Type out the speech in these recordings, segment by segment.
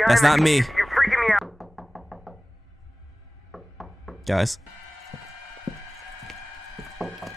behind That's not me. You're freaking me out. Guys.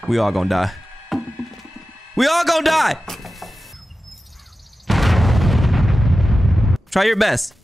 We all gonna die. We all gonna die! Try your best.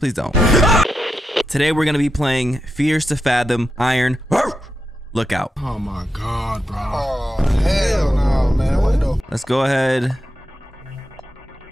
Please don't. Today we're gonna be playing Fears to Fathom Iron. Look out. Oh my god, bro. Oh, hell no, man. What the? Let's go ahead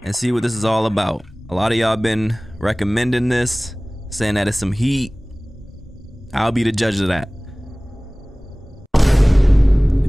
and see what this is all about. A lot of y'all been recommending this, saying that it's some heat. I'll be the judge of that.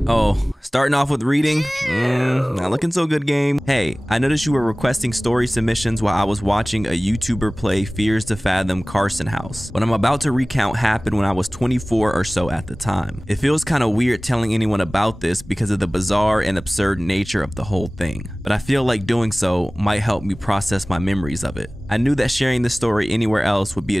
Oh, starting off with reading. Mm, not looking so good, game. Hey, I noticed you were requesting story submissions while I was watching a YouTuber play Fears to Fathom Carson House. What I'm about to recount happened when I was 24 or so at the time. It feels kind of weird telling anyone about this because of the bizarre and absurd nature of the whole thing, but I feel like doing so might help me process my memories of it. I knew that sharing this story anywhere else would be a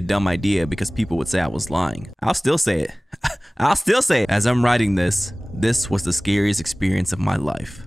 dumb idea because people would say I was lying. I'll still say it. I'll still say it. As I'm writing this, this was the scariest experience of my life.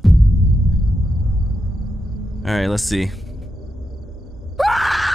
All right, let's see.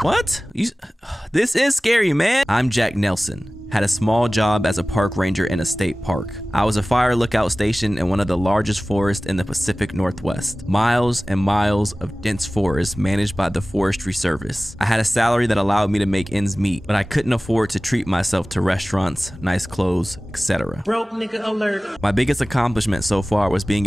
What? You, this is scary, man. I'm Jack Nelson. Had a small job as a park ranger in a state park. I was a fire lookout station in one of the largest forests in the Pacific Northwest. Miles and miles of dense forest managed by the Forestry Service. I had a salary that allowed me to make ends meet, but I couldn't afford to treat myself to restaurants, nice clothes, etc. Broke nigga alert. My biggest accomplishment so far was being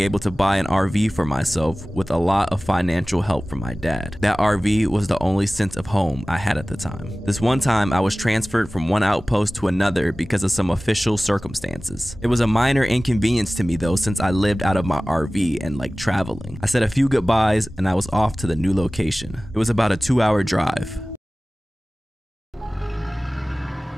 able to buy an RV for myself with a lot of financial help from my dad. That RV was the only sense of home I had at the time. This one time, I was transferred from one outpost to another because of some official circumstances. It was a minor inconvenience to me though since I lived out of my RV and like traveling. I said a few goodbyes and I was off to the new location. It was about a two hour drive.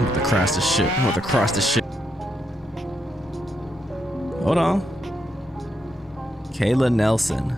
I'm about to crash this shit. I'm about to cross this shit. Hold on. Kayla Nelson.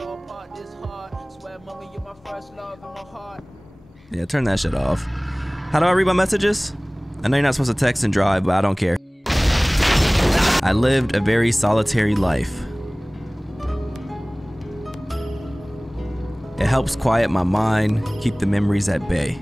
I remember talking about love with the girl. Now I head up on the other side of the world. Never thought that you could grow apart this hard. Swear, mommy, you're my first love in my heart. Yeah, turn that shit off. How do I read my messages? I know you're not supposed to text and drive, but I don't care. I lived a very solitary life. It helps quiet my mind, keep the memories at bay.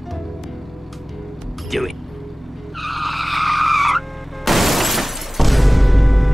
Do it.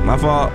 My fault.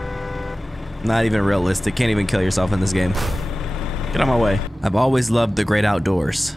Not even realistic. Can't even kill yourself in this game. Get out my way. I've always loved the great outdoors.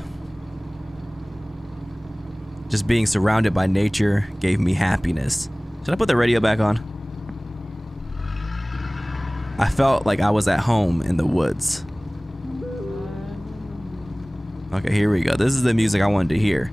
Just being surrounded by nature gave me happiness. Should I put the radio back on? I felt like I was at home in the woods. Okay, here we go. This is the music I wanted to hear.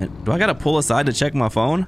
And do I gotta pull aside to check my phone?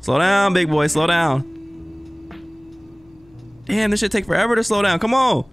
Slow down, big boy. Slow down. Damn, this should take forever to slow down. Come on.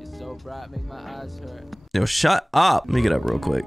You're so bright, make my eyes hurt. Yo, shut up. Let me get up real quick.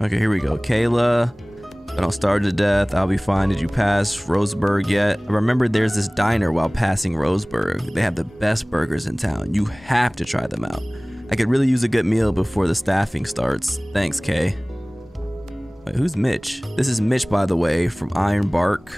Okay, here we go. Kayla. I don't starve to death. I'll be fine. Did you pass Roseburg yet? I remember there's this diner while passing Roseburg. They have the best burgers in town. You have to try them out. I could really use a good meal before the staffing starts. Thanks, Kay. Wait, who's Mitch? This is Mitch, by the way, from Ironbark.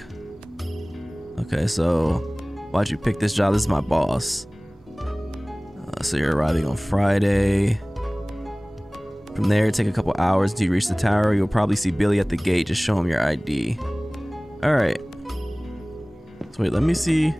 Okay, so why'd you pick this job? This is my boss. Uh, so you're arriving on Friday. From there, take a couple hours until you reach the tower. You'll probably see Billy at the gate. Just show him your ID. All right. So wait, let me see.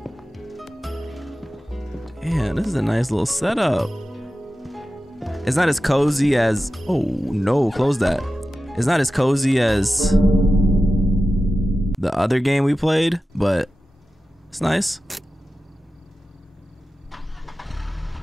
Damn, this is a nice little setup. It's not as cozy as. Oh no, close that. It's not as cozy as the other game we played, but it's nice.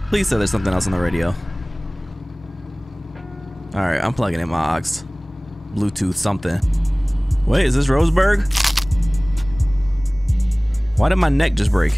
Please say there's something else on the radio. Alright, I'm plugging in my aux. Bluetooth something. Wait, is this Roseburg? Why did my neck just break?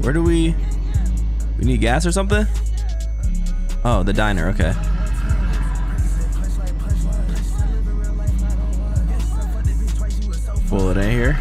Where do we... We need gas or something? Oh, the diner, okay. Pull it in here.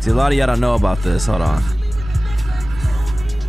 See, a lot of y'all don't know about this. Hold on.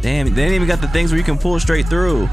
Damn, they ain't even got the things where you can pull straight through.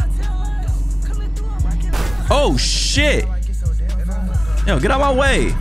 Oh shit! Yo, get out of my way!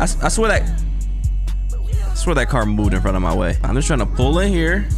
I swear that. I swear that car moved in front of my way. I'm just trying to pull in here.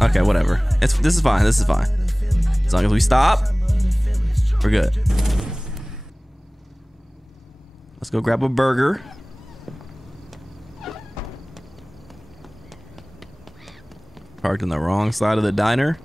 Okay, whatever. It's this is fine. This is fine. As long as we stop, we're good. Let's go grab a burger. Parked on the wrong side of the diner.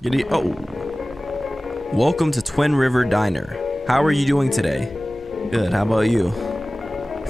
It? Oh. Welcome to Twin River Diner. How are you doing today? Good. How about you?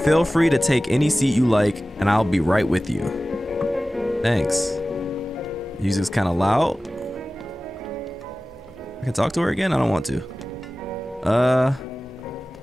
Feel free to take any seat you like, and I'll be right with you. Thanks. Music's kind of loud. I can talk to her again? I don't want to. Uh,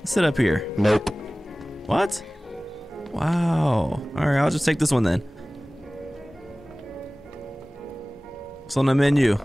sit up here. Nope. What? Wow. All right, I'll just take this one then. What's on the menu?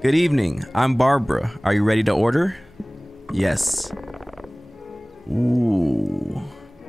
Good evening. I'm Barbara. Are you ready to order? Yes. Ooh.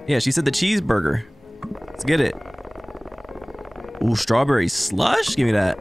Yeah, she said the cheeseburger. Let's get it. Ooh, strawberry slush? Give me that.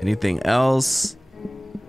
Anything else?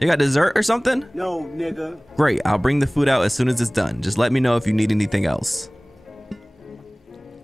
You got dessert or something? No, nigga. Great, I'll bring the food out as soon as it's done. Just let me know if you need anything else.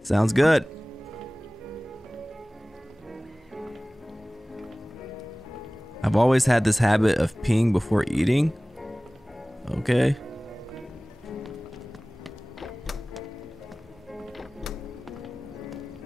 Sounds good. I've always had this habit of peeing before eating. Okay.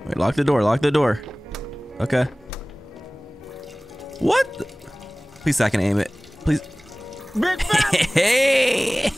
Wait, lock the door, lock the door. Okay. What? Please, I can aim it. Please. Hey!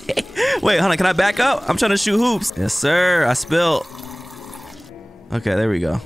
Wait, honey, can I back up? I'm trying to shoot hoops. Yes, sir. I spilled. Okay, there we go.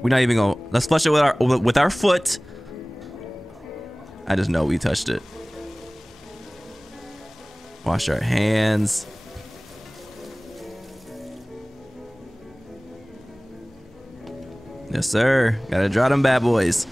We're not even gonna. Let's flush it with our with our foot. I just know we touched it. Wash our hands. Yes, sir. Gotta draw them bad boys.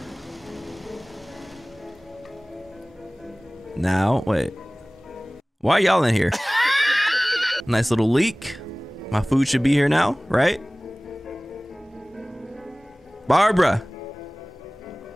Now, wait. Why y'all in here? nice little leak. My food should be here now, right? Barbara.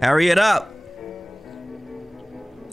Hurry it up.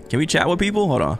Can we chat with people? Hold on.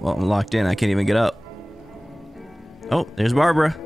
Well, I'm locked in. I can't even get up. Oh, there's Barbara.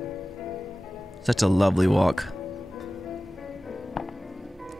Such a lovely walk.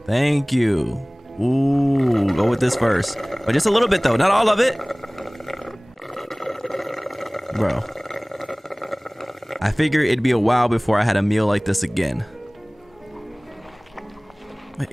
Thank you. Ooh, go with this first. But just a little bit though, not all of it. Bro. I figure it'd be a while before I had a meal like this again.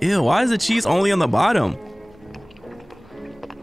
Ew, why is the cheese only on the bottom?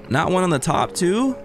Not one on the top too?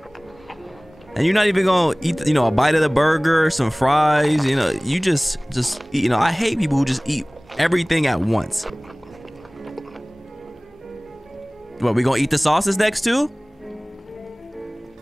And you're not even gonna eat, you know, a bite of the burger, some fries, you know, you just, just, eat, you know, I hate people who just eat everything at once. What, we gonna eat the sauces next too?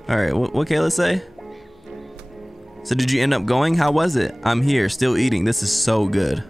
All right, what, what Kayla say? So did you end up going? How was it? I'm here, still eating. This is so good.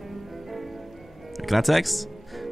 Can I text?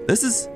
This is,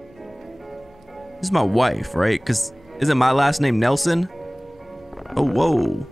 this is my wife, right? Cause isn't my last name Nelson? Oh, whoa.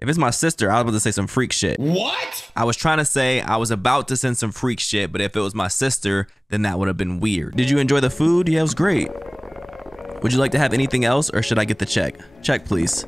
If it's my sister, I was about to say some freak shit. What? I was trying to say I was about to send some freak shit, but if it was my sister, then that would have been weird. Did you enjoy the food? Yeah, it was great. Would you like to have anything else or should I get the check? Check, please.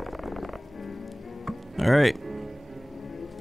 All right.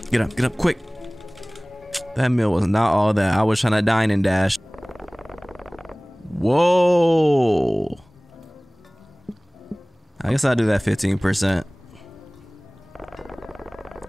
Get up, get up quick. That meal was not all that. I was trying to dine and dash. Whoa. I guess I'll do that 15%.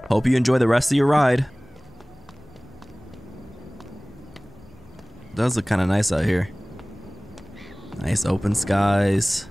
Hope you enjoy the rest of your ride. Does look kind of nice out here. Nice open skies.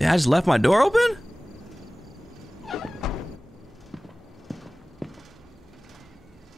Yeah, I just left my door open?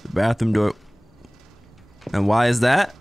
The bathroom door. And why is that?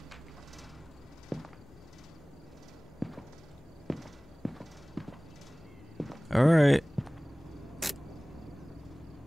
All right.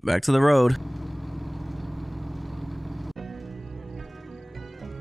Back to the road.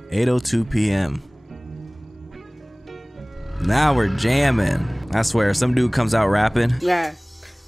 8:02 p.m. Now we're jamming. I swear, some dude comes out rapping. Yeah,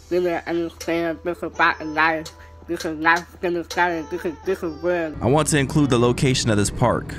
really understand this about life. This is life gonna start. This is this is real. I want to include the location of this park.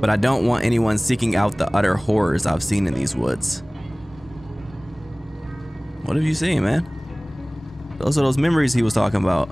But I don't want anyone seeking out the utter horrors I've seen in these woods. What have you seen, man? Those are those memories he was talking about.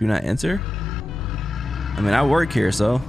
Do not enter? I mean, I work here, so.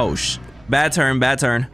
Oh, sh. Bad turn, bad turn.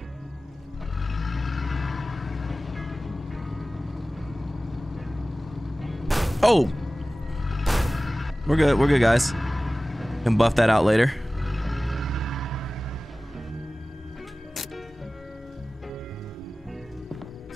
Oh! We're good, we're good, guys. Can buff that out later.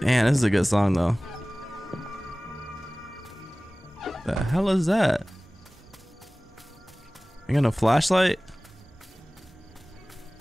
Man, this is a good song, though. The hell is that? You got no flashlight?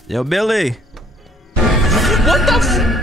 Yo, Billy! What the f-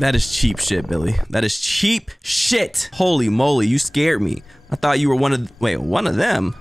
That is cheap shit, Billy. That is cheap shit. Holy moly, you scared me. I thought you were one of wait, one of them.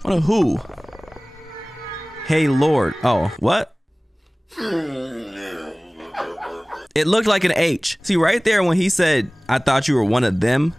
One of who? Hey Lord. Oh, what? It looked like an H. See right there when he said I thought you were one of them.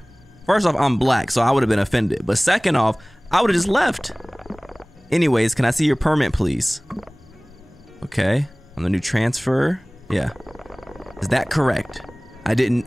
First off, I'm black, so I would have been offended. But second off, I would have just left. Anyways, can I see your permit, please? Okay. On the new transfer. Yeah. Is that correct? I didn't.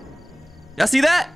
Y'all see that?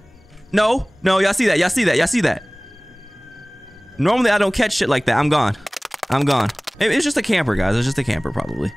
No, no, y'all see that? Y'all see that? Y'all see that? Normally I don't catch shit like that. I'm gone. I'm gone. It's just a camper, guys. It's just a camper, probably.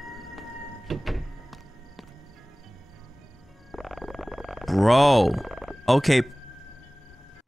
Bro. Okay.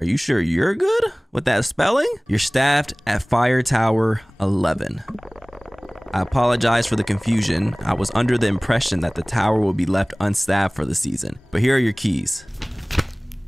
Are you sure you're good with that spelling? You're staffed at Fire Tower 11. I apologize for the confusion. I was under the impression that the tower will be left unstaffed for the season. But here are your keys.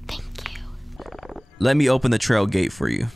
Thank you. Let me open the trail gate for you.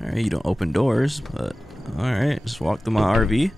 Alright, you don't open doors, but alright, just walk through my RV.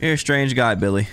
You're a strange guy, Billy.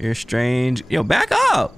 You're strange. Yo, back up!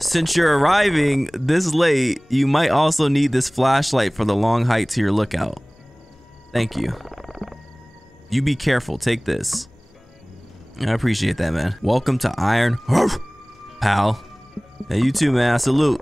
Since you're arriving this late, you might also need this flashlight for the long hike to your lookout. Thank you. You be careful. Take this. I appreciate that, man. Welcome to Iron Pal. Hey, you too, man. I salute.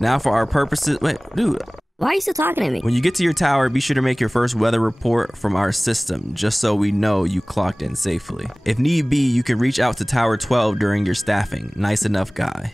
Now for our purposes. Wait, dude. Why are you still talking to me? When you get to your tower, be sure to make your first weather report from our system, just so we know you clocked in safely. If need be, you can reach out to Tower 12 during your staffing. Nice enough guy.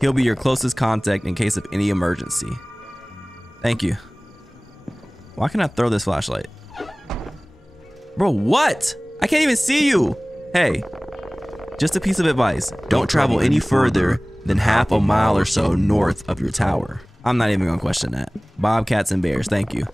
He'll be your closest contact in case of any emergency. Thank you. Why can I throw this flashlight? Bro, what? I can't even see you. Hey, just a piece of advice. Don't travel any further than half a mile or so north of your tower. I'm not even gonna question that. Bobcats and bears, thank you.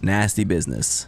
Nasty business.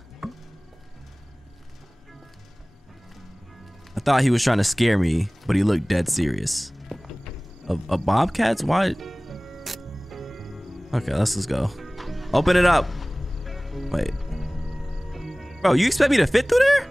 I thought he was trying to scare me, but he looked dead serious. A, a bobcats? Why? Okay, let's just go. Open it up. Wait. Bro, you expect me to fit through there?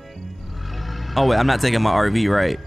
Oh wait, I'm not taking my RV right.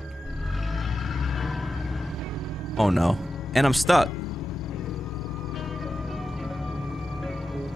Oh no. And I'm stuck.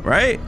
Right?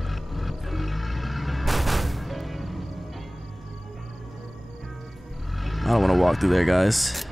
I don't want to walk through there, guys.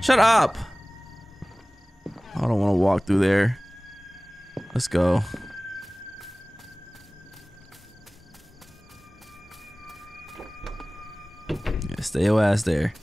Shut up! I don't want to walk through there. Let's go. Yeah, stay your ass there.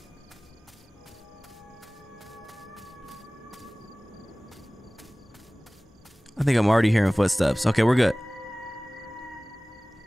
Think I'm already hearing footsteps. Okay, we're good.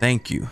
Thank you.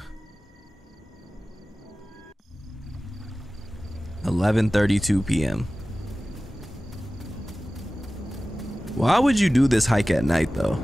11:32 p.m. Why would you do this hike at night though?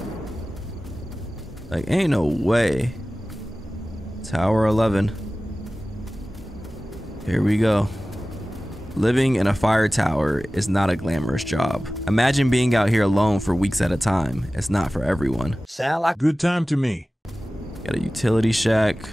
Like ain't no way. Tower 11. Here we go. Living in a fire tower is not a glamorous job. Imagine being out here alone for weeks at a time. It's not for everyone. Sound like Good time to me. Got a utility shack,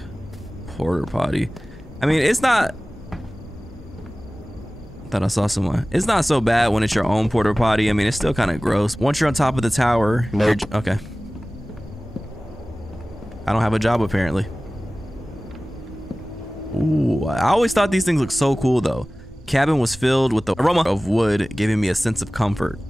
porter potty. I mean, it's not. Thought I saw someone. It's not so bad when it's your own porter potty. I mean, it's still kind of gross. Once you're on top of the tower, you're okay. I don't have a job apparently. Ooh, I always thought these things looked so cool though. Cabin was filled with the aroma of wood, giving me a sense of comfort.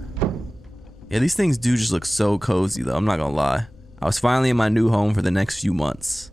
Yeah, these things do just look so cozy though, I'm not gonna lie. I was finally in my new home for the next few months.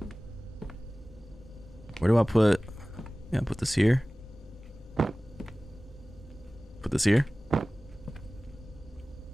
Where do I put, yeah, put this here. Put this here.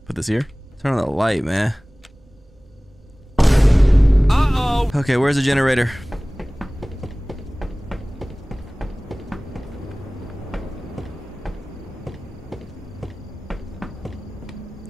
Put this here. Turn on the light, man. Uh-oh. Okay, where's the generator?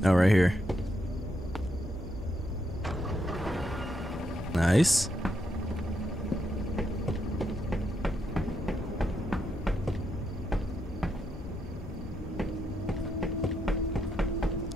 Oh, right here. Nice.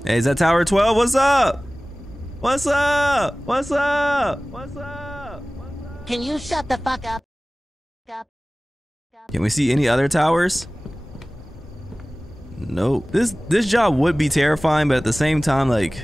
Hey, is that Tower 12? What's up? What's up? What's up? What's up? Can you shut the fuck up? Up. Can we see any other towers? Nope. This this job would be terrifying, but at the same time, like,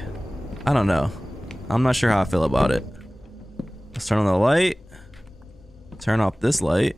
I don't know. I'm not sure how I feel about it. Let's turn on the light. Turn off this light.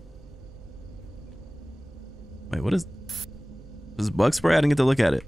Wait, what is this is bug spray? I didn't get to look at it.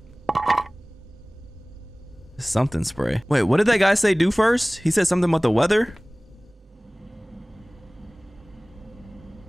Something spray. Wait, what did that guy say do first? He said something about the weather?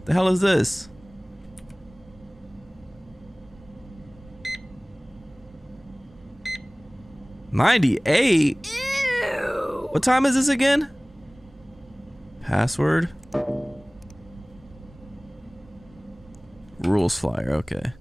The hell is this? Ninety-eight. What time is this again? Password. Rules flyer. Okay.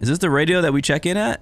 Is this the radio that we check in at?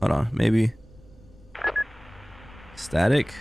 Hold on, maybe. Static.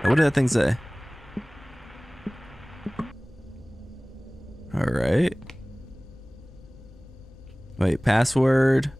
What did that thing say? All right. Wait, password.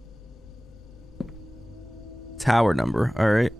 Tower number. All right.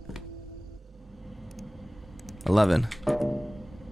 11.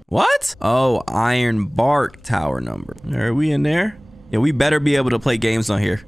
What? Oh, Ironbark tower number. Are we in there? Yeah, we better be able to play games on here.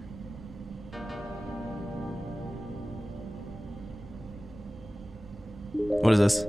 What is this?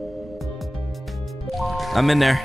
I'm in there.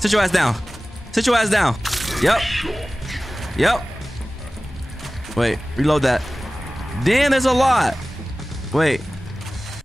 Sit your ass down. Sit your ass down. Yep. Yep. Wait, reload that. Damn, there's a lot. Wait.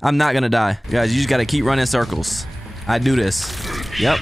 I'm not gonna die. Guys, you just gotta keep running circles. I do this. Yep.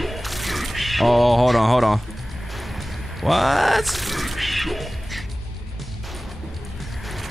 Oh, hold on, hold on. What?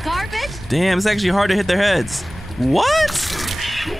Garbage? Damn, it's actually hard to hit their heads. What?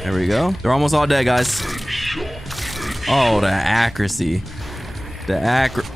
There we go. They're almost all dead, guys. Oh, the accuracy. The accuracy.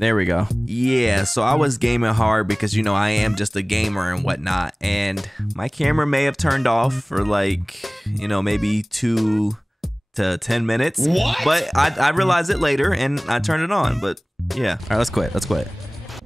You suck! There we go. Yeah, so I was gaming hard because, you know, I am just a gamer and whatnot. And my camera may have turned off for like, you know, maybe two to 10 minutes. What? But I, I realized it later and I turned it on. But yeah. All right, let's quit. Let's quit.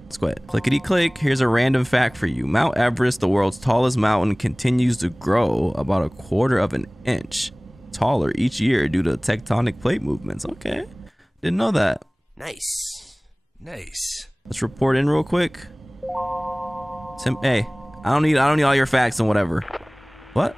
Let's quit. Clickety click. Here's a random fact for you. Mount Everest, the world's tallest mountain, continues to grow about a quarter of an inch taller each year due to tectonic plate movements. Okay. Didn't know that. Nice. Nice. Let's report in real quick. Tim, hey, I don't need I don't need all your facts and whatever. What?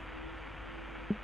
New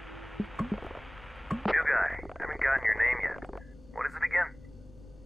guy, haven't gotten your name yet. What is it again?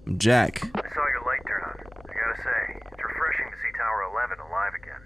I'm Jack. I saw your light turn on. I gotta say, it's refreshing to see Tower 11 alive again.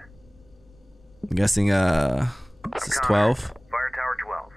I'm guessing uh this is 12. Fire Tower 12.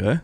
Okay.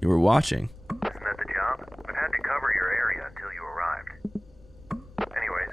You were watching. Isn't that the job? I've had to cover your area until you arrived. Anyways,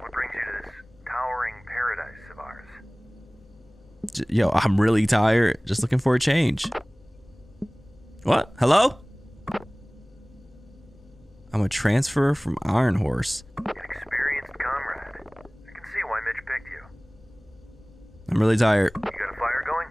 what brings you to this towering paradise of ours? J- Yo, I'm really tired. Just looking for a change. What? Hello? I'm a transfer from Iron Horse. An experienced comrade. I can see why Mitch picked you. I'm really tired. You got a fire going?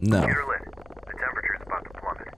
No. Her lit. The temperature's about to plummet.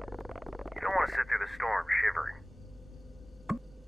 You don't want to sit through the storm shivering.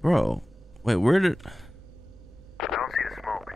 Bro. Wait, where did I don't see the smoke.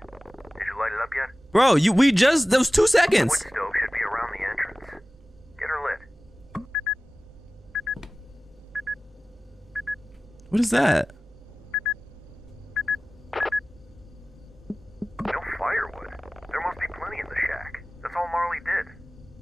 Did you light it up yet? Bro, you we just those two seconds. stove should be around the entrance. Get her lit. What is that? No firewood. There must be plenty in the shack. That's all Marley did.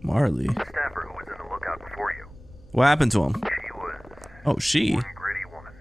Marley. The staffer who was in the lookout before you. What happened to him? She was Oh, she. one gritty woman.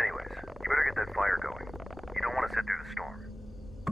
Anyways, you better get that fire going. You don't want to sit through the storm.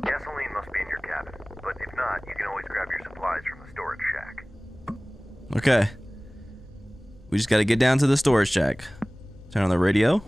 Gasoline must be in your cabin, but if not, you can always grab your supplies from the storage shack. Okay. We just got to get down to the storage shack. Turn on the radio.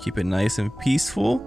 Keep it nice and peaceful.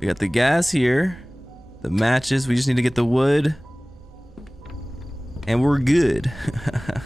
We got the gas here. The matches. We just need to get the wood. And we're good.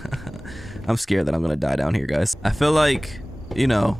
I'm scared that I'm to die down here, guys. I feel like, you know,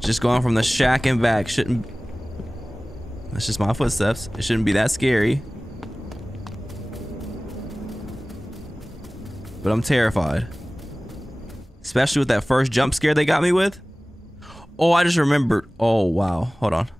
just going from the shack and back shouldn't... That's just my footsteps. It shouldn't be that scary. But I'm terrified. Especially with that first jump scare they got me with. Oh, I just remembered. Oh, wow. Hold on.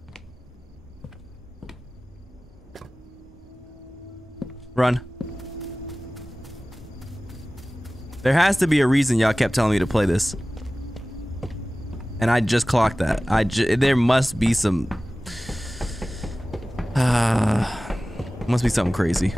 Run. There has to be a reason y'all kept telling me to play this. And I just clocked that. I there must be some... Uh, must be something crazy.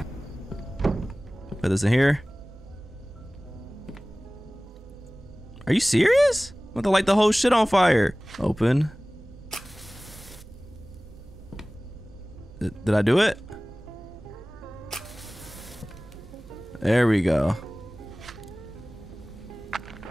Put this in here. Are you serious? I'm about to light the whole shit on fire. Open. Did, did I do it? There we go.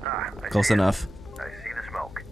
Ah, Close it. enough. I see the smoke.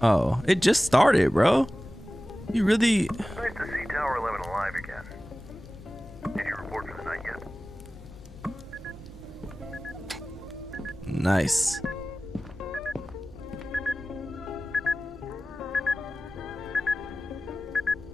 Oh, it just started, bro. You really... Nice to see Tower 11 alive again. Did you report for the night yet? Nice.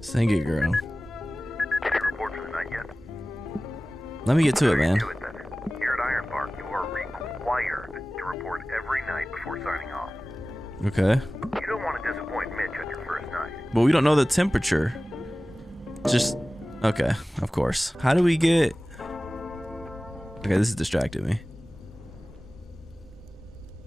Sing it, girl. You report for the night yet? Let me get to it, man. Do it then. Here at Ironbark, you are required to report every night before signing off. Okay. You don't want to disappoint Mitch on your first night. But we don't know the temperature. Just... Okay, of course. How do we get... Okay, this is distracting me.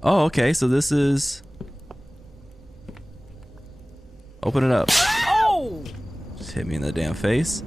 Oh, okay, so this is... Open it up. Hit me in the damn face.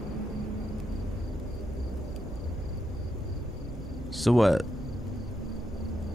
So what?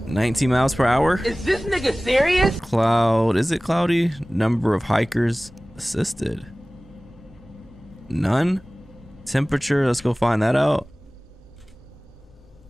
19 miles per hour? Is this nigga serious? Cloud. Is it cloudy? Number of hikers assisted. None. Temperature. Let's go find that out.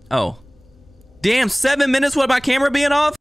Oh. Damn, seven minutes with my camera being off?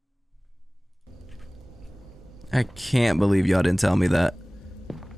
I can't believe y'all didn't tell me that.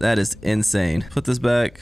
That is insane. Put this back.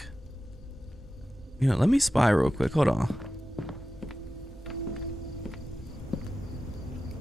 You know, let me spy real quick. Hold on.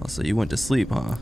Oh, so you went to sleep, huh?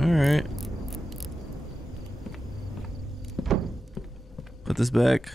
Alright. Put this back.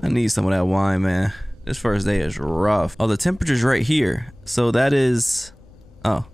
I need some of that wine, man. This first day is rough. Oh, the temperature's right here. So that is... Oh.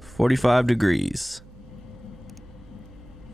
45 degrees.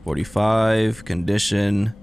45, condition.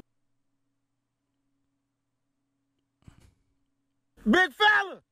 Big fella!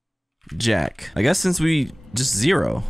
Jack. I guess since we just zero.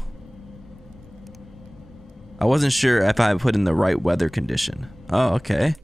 I wasn't sure if I put in the right weather condition. Oh, okay.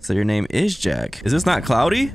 So your name is Jack. Is this not cloudy?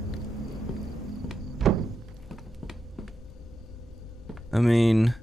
I mean,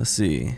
let's see.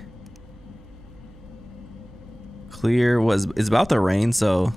Clear was it's about to rain, so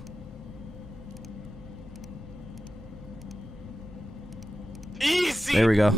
Easy! there we go.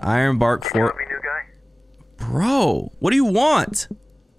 Ironbark You Fort. me, new guy? Bro, what do you want?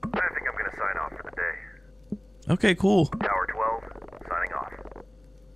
I think I'm gonna sign off for the day. Okay, cool. Tower 12, signing off.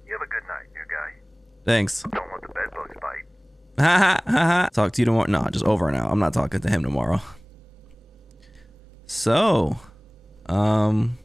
You have a good night, new guy. Thanks. Don't let the bedbugs bite. Ha ha ha. Talk to you tomorrow. No, just over out. I'm not talking to him tomorrow. So, um,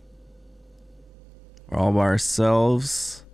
we're all by ourselves.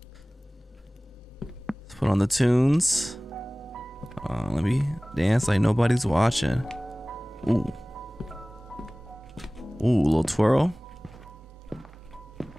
Let's put on the tunes. Uh, let me dance like nobody's watching. Ooh. Ooh, little twirl.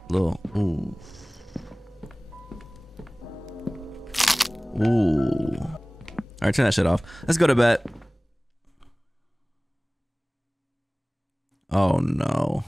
Little, ooh. Ooh. All right, turn that shit off. Let's go to bed. Oh no.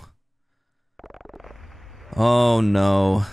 Oh no.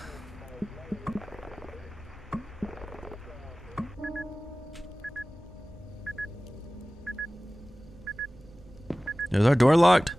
Is our door locked?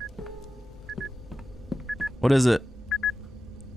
What is it?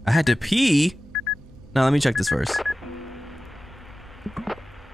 I had to pee? Now let me check this first.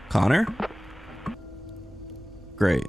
Connor? Great.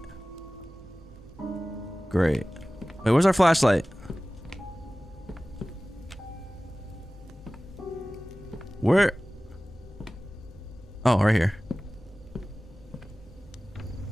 Great. Wait, where's our flashlight? Where? Oh, right here.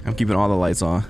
I'm keeping all the lights on.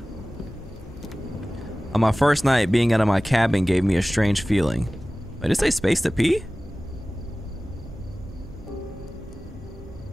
On my first night, being out of my cabin gave me a strange feeling. Wait, did it say space to pee?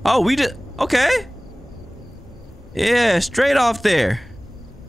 Oh, we did. Okay. Yeah, straight off there.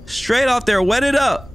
Straight off there. Wet it up.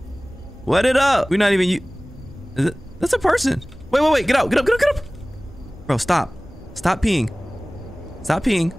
Wet it up. We're not even. You. That's a person. Wait, wait, wait. Get out. Get up. Get up. Get up. Bro, stop. Stop peeing. Stop peeing.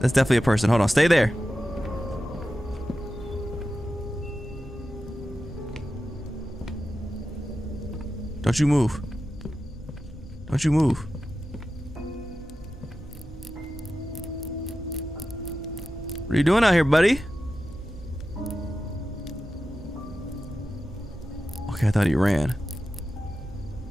That's definitely a person. Hold on. Stay there. Don't you move. Don't you move. What are you doing out here, buddy? Okay, I thought he ran.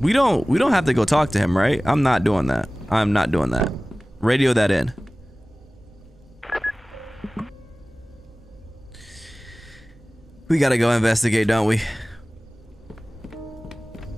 We don't we don't have to go talk to him, right? I'm not doing that. I'm not doing that. Radio that in. We gotta go investigate, don't we?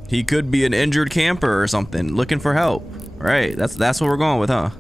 He could be an injured camper or something, looking for help. Right, that's that's what we're going with, huh?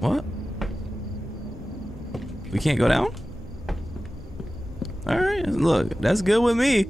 What? Can't go down? Alright, look, that's good with me.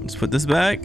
Let's put this back.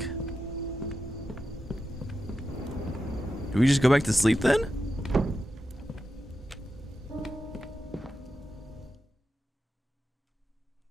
Do we just go back to sleep then?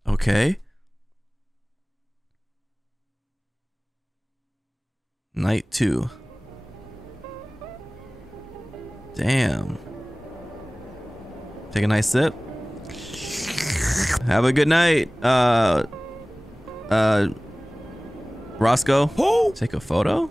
Okay. Night two. Damn. Take a nice sip. Have a good night. Uh, uh, Roscoe. Oh! Take a photo.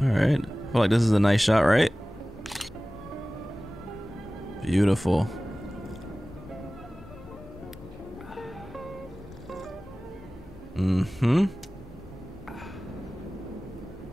All right. I feel like this is a nice shot, right? Beautiful. Mm-hmm.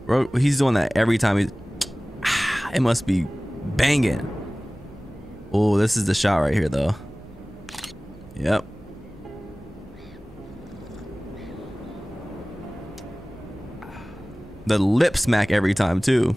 Bro, he's doing that every time he... It must be banging. Oh, this is the shot right here, though. Yep. The lip smack every time, too.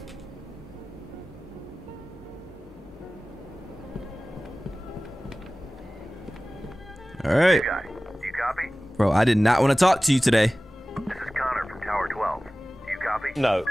All right. You copy? Bro, I did not want to talk to you today. This is Connor from Tower 12. Do you copy? No.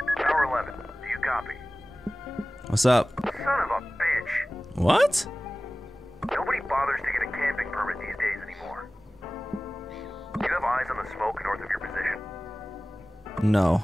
What's up? Son of a bitch. What? Nobody bothers to get a camping permit these days anymore. You have eyes on the smoke north of your position? No.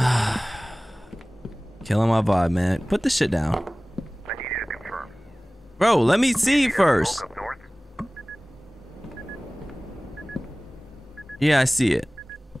Killing my vibe, man. Put this shit down. I need you to confirm. Bro, let me see first. Smoke up north? Yeah, I see it.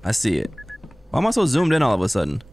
I see it. Why am I so zoomed in all of a sudden?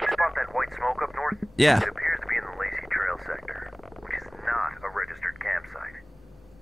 You spot that white smoke up north? Yeah. It appears to be in the Lacey Trail sector, which is not a registered campsite.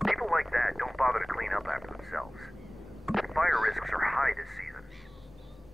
People like that don't bother to clean up after themselves. And fire risks are high this season.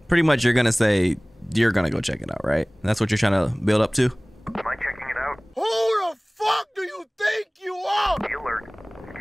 Pretty much you're gonna say you're gonna go check it out, right? That's what you're trying to build up to? Am I checking it out? Who the fuck do you think you are? Be alert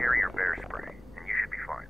carry your bear spray, and you should be fine.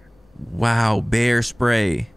Wow, bear spray.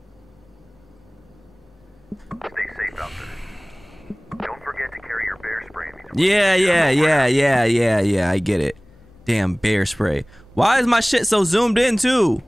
Stay safe out there. Don't forget to carry your bear spray. in these Yeah, yeah, yeah, yeah, yeah, yeah, I get it. Damn bear spray. Why is my shit so zoomed in too?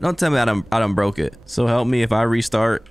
Don't tell me I done, I done broke it. So help me if I restart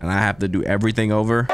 and I have to do everything over.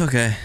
Okay.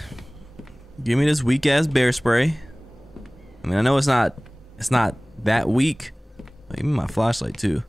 Give me this weak ass bear spray. I mean, I know it's not, it's not that weak. Give me my flashlight too.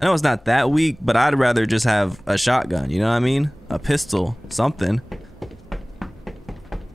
I know it's not that weak, but I'd rather just have a shotgun, you know what I mean? A pistol, something.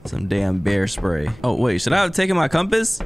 Some damn bear spray. Oh, wait, should I have taken my compass?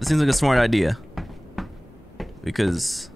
It seems like a smart idea. Because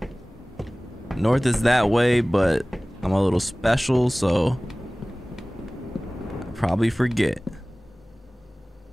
north is that way, but I'm a little special, so I'd probably forget.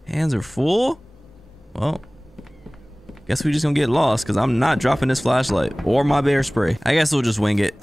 Hands are full? Well, guess we just gonna get lost because I'm not dropping this flashlight or my bear spray. I guess we'll just wing it.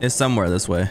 It's somewhere this way.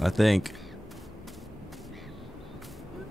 I think.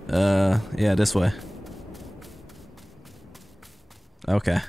Uh, yeah, this way. Okay.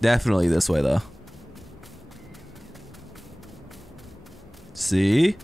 Definitely this way, though. See?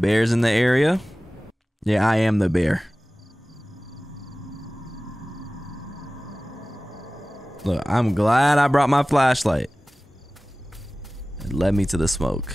Bears in the area? Yeah, I am the bear. Look, I'm glad I brought my flashlight. It led me to the smoke.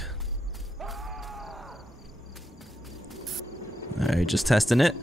Alright, just testing it.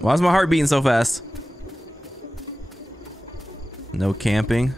Why is my heart beating so fast? No camping.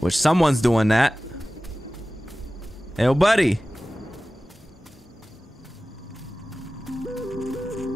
Which someone's doing that. Hey, buddy.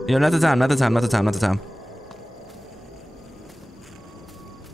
Yo, not the time, not the time, not the time, not the time.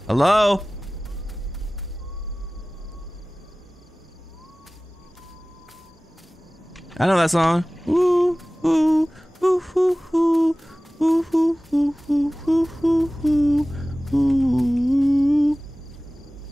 Hello? I know that song. Ooh, ooh, ooh, ooh, ooh, ooh, ooh, ooh, ooh, ooh, ooh, ooh.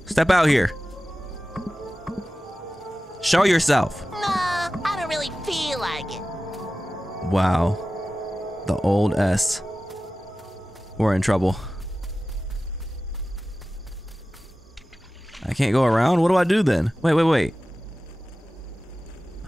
Step out here. Show yourself. Nah, I don't really feel like it. Wow. The old S. We're in trouble. I can't go around? What do I do then? Wait, wait, wait.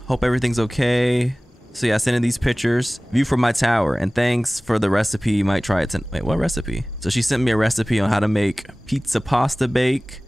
Hope everything's okay. So yeah, I sent in these pictures. View from my tower. And thanks for the recipe. You might try it. To Wait, what recipe? So she sent me a recipe on how to make pizza pasta bake.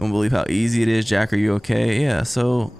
Don't believe how easy it is. Jack, are you okay? Yeah, so...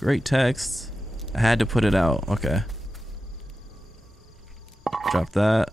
Great text. I had to put it out. Okay. Drop that.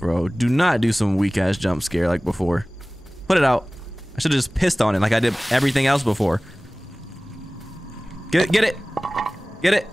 Bro, do not do some weak ass jump scare like before. Put it out. I should have just pissed on it like I did everything else before. Get it, get it. Get it.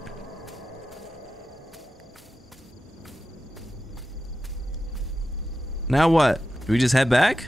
Now what? Do we just head back?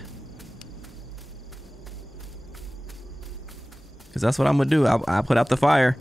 Because that's what I'm going to do. I'll, I'll put out the fire.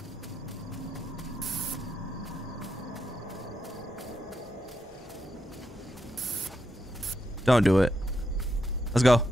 Don't do it. Let's go.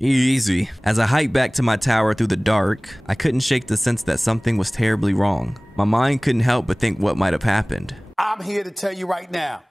Easy. As I hiked back to my tower through the dark, I couldn't shake the sense that something was terribly wrong. My mind couldn't help but think what might have happened. I'm here to tell you right now,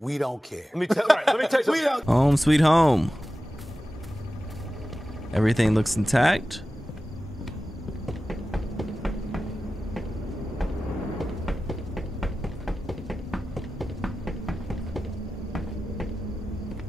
we don't care. Let me tell, right, let me tell you we don't. Home sweet home. Everything looks intact.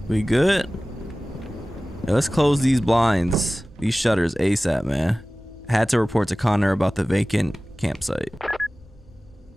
We good? Yeah, let's close these blinds, these shutters ASAP, man. I had to report to Connor about the vacant campsite.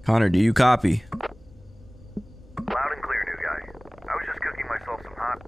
Connor, do you copy? Loud and clear, new guy. I was just cooking myself some hot.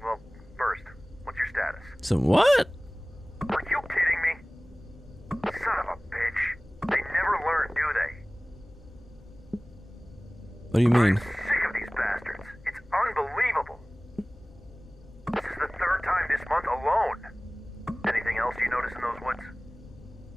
Well, first, what's your status? Some what? Are you kidding me? Son of a bitch. They never learn, do they? What do you mean? I'm sick of these bastards. It's unbelievable. This is the third time this month alone. Anything else you notice in those woods?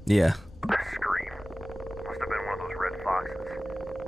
Yeah. The scream. Must have been one of those red foxes.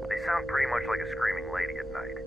They sound pretty much like a screaming lady at night.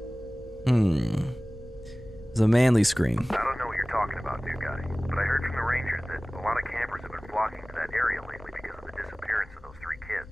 Hmm. It's a manly scream. I don't know what you're talking about, new guy, but I heard from the rangers that a lot of campers have been flocking to that area lately because of the disappearance of those three kids.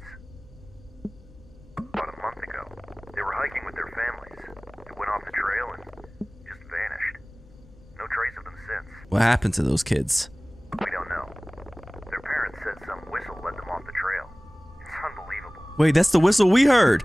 About a month ago, they were hiking with their families. They went off the trail and just vanished. No trace of them since. What happened to those kids? We don't know. Their parents said some whistle led them off the trail. It's unbelievable. Wait, that's the whistle we heard.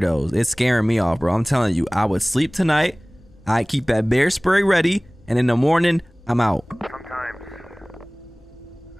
Weirdos. It's scaring me off, bro. I'm telling you, I would sleep tonight. I keep that bear spray ready, and in the morning, I'm out. Sometimes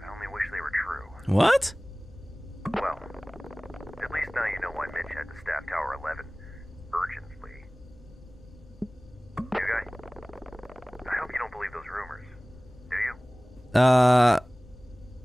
I only wish they were true. What? Well, at least now you know why Mitch had to staff Tower 11 urgently. New guy, I hope you don't believe those rumors. Do you? Uh,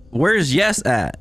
where's yes at?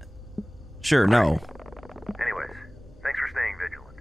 Sure, no. Anyways, thanks for staying vigilant.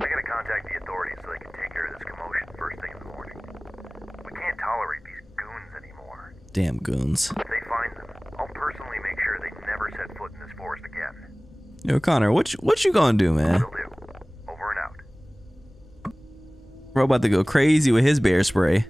I gotta contact the authorities so they can take care of this commotion first thing in the morning. We can't tolerate these goons anymore. Damn goons. If they find them, I'll personally make sure they never set foot in this forest again. Yo, Connor, what you, what you gonna do, man? Will do. Over and out. Bro about to go crazy with his bear spray.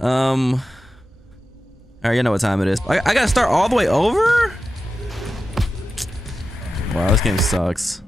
Um. Alright, you know what time it is. I, I gotta start all the way over? Wow, this game sucks.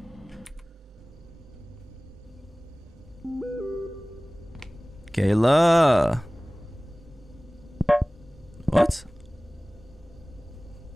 Kayla. What?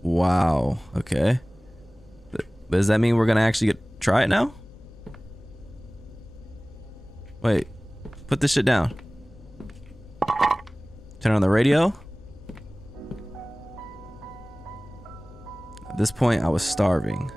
Wow. Okay. But, does that mean we're gonna actually get try it now? Wait. Put this shit down. Turn on the radio. At this point, I was starving.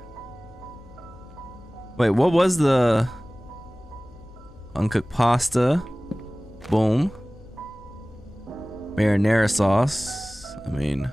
Wait, what was the uncooked pasta? Boom. Marinara sauce. I mean,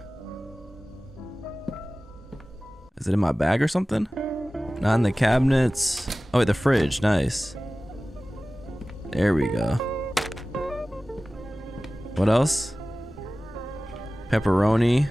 is it in my bag or something? Not in the cabinets. Oh, wait, the fridge. Nice. There we go. What else? Pepperoni.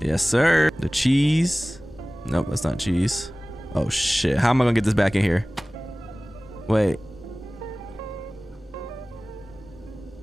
Yes, sir. The cheese. Nope, that's not cheese. Oh shit. How am I gonna get this back in here? Wait.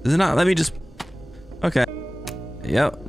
Does it not let me just Okay. Yep.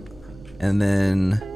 And then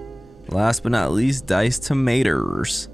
last but not least, diced tomatoes.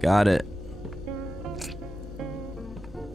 Got it.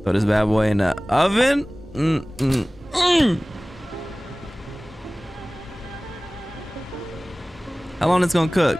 Throw this bad boy in the oven. Mm, mm, mm. How long it's gonna cook?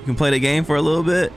You can play the game for a little bit.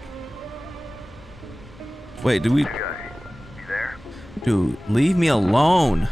Wait, do we? New guy, you there? Dude, leave me alone.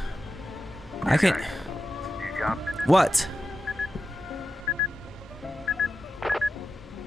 I can't. What?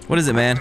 What is it, man?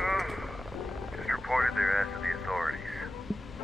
Just reported their ass to the authorities.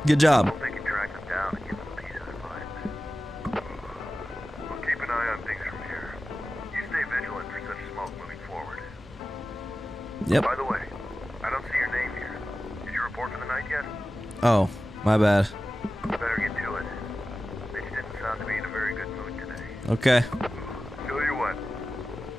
Good job. They can track them down and give them a piece of mind. We'll keep an eye on things from here. You stay vigilant for such smoke moving forward. Yep. By the way, I don't see your name here. Did you report for the night yet? Oh, my bad. Better get to it. Mitch didn't sound to be in a very good mood today. Okay. Tell you what,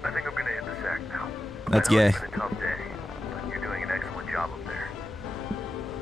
I think I'm gonna hit the sack now. That's gay.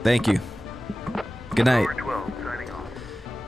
Thank you. Good night. Over 12, signing off.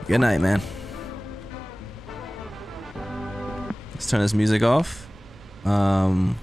Good night, man. Let's turn this music off. Um,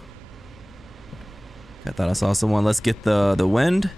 I thought I saw someone. Let's get the the wind.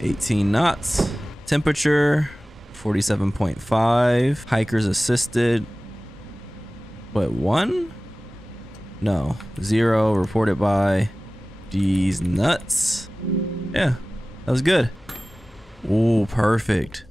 Eighteen knots. Temperature forty-seven point five. Hikers assisted. What one? No, zero reported by these nuts. Yeah, that was good. Oh, perfect.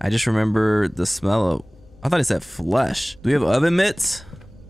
I just remember the smell of. I thought it said flesh. Do we have oven mitts?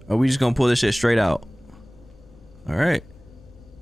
Or are we just gonna pull this shit straight out? All right.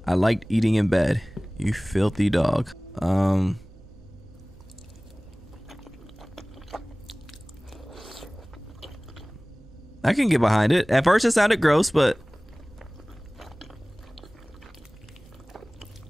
I liked eating in bed. You filthy dog. Um. I can get behind it. At first it sounded gross, but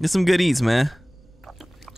get some good eats, man.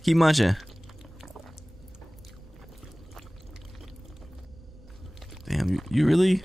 Keep munching. Damn, you, you really,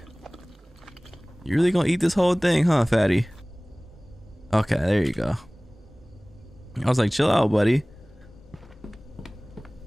you really gonna eat this whole thing, huh, fatty? Okay, there you go. I was like, chill out, buddy.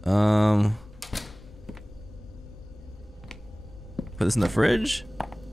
Um, put this in the fridge.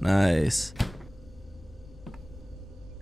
Nice.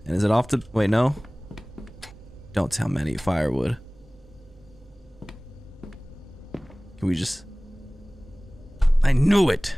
And is it off to wait? No. Don't tell need firewood. Can we just? I knew it.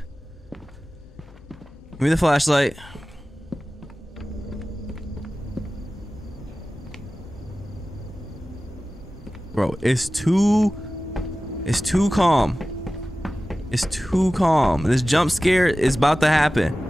Give me the flashlight. Bro, it's too it's too calm. It's too calm. This jump scare is about to happen.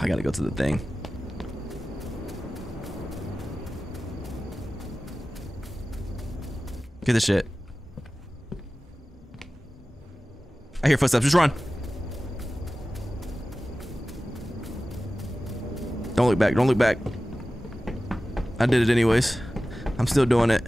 I gotta go to the thing. Get this shit. I hear footsteps. Just run. Don't look back. Don't look back. I did it anyways. I'm still doing it.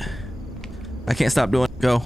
I can't stop doing it. Go.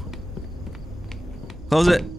Close it.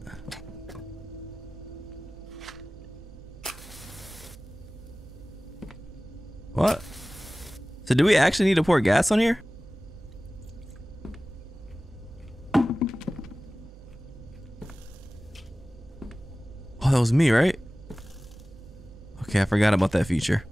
So do we actually need to pour gas on here? Oh, that was me, right? Okay, I forgot about that feature.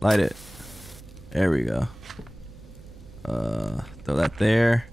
Light it. There we go. Uh, throw that there.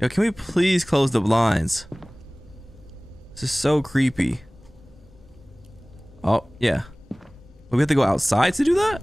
Yo, can we please close the blinds? This is so creepy. Oh, yeah. We have to go outside to do that?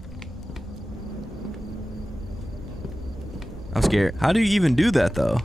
Scared. How do you even do that, though?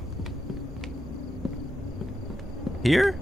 Here?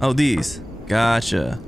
Oh, these. Gotcha.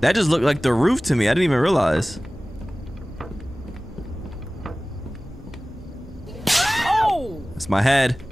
That just looked like the roof to me. I didn't even realize. Oh! That's my head.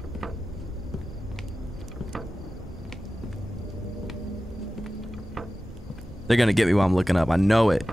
They're gonna get me while I'm looking up. I know it.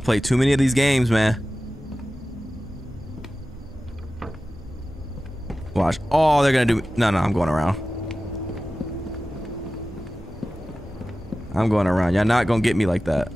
I played too many of these games, man. Watch. Oh, they're gonna do. No, no, I'm going around. I'm going around. Y'all not gonna get me like that.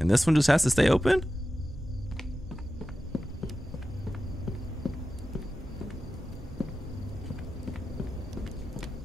And this one just has to stay open?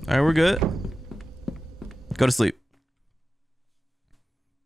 Alright, we're good. Go to sleep.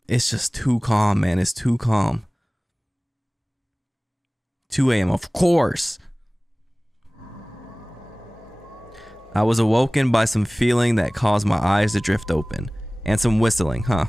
It's just too calm, man. It's too calm. 2 a.m. Of course. I was awoken by some feeling that caused my eyes to drift open. And some whistling, huh?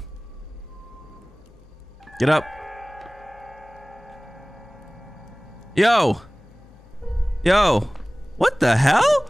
Get up. Yo. Yo. What the hell?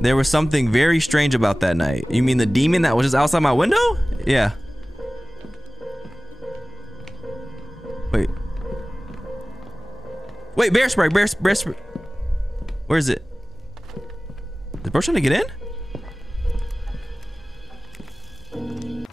There was something very strange about that night. You mean the demon that was just outside my window? Yeah. Wait. Wait, bear spray, bear, bear spray. Where is it? Is the bro trying to get in?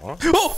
Oh!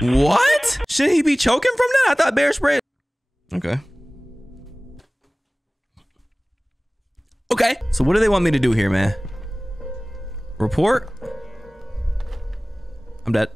What? Should he be choking from that? I thought bear spray. Okay. Okay. So what do they want me to do here, man? Report? I'm dead.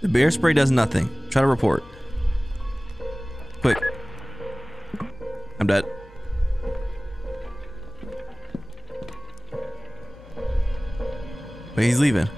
The bear spray does nothing. Try to report. Quick. I'm dead. Wait, he's leaving.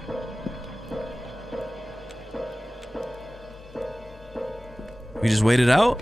We just waited out?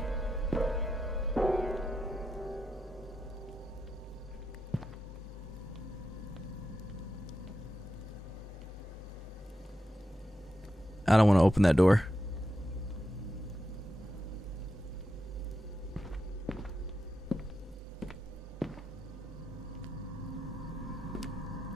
Open that door.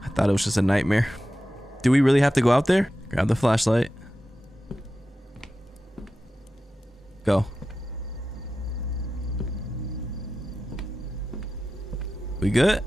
I thought it was just a nightmare. Do we really have to go out there? Grab the flashlight. Go. We good?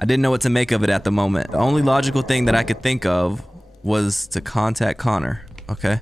I didn't know what to make of it at the moment. The only logical thing that I could think of was to contact Connor. Okay.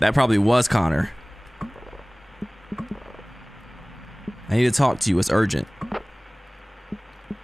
That probably was Connor. I need to talk to you. It's urgent.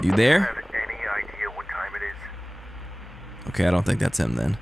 You there? Have any idea what time it is? Okay, I don't think that's him then.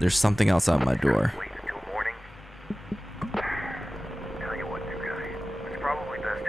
There's something outside my door. Wait until morning. Tell you what, new guy. It's probably best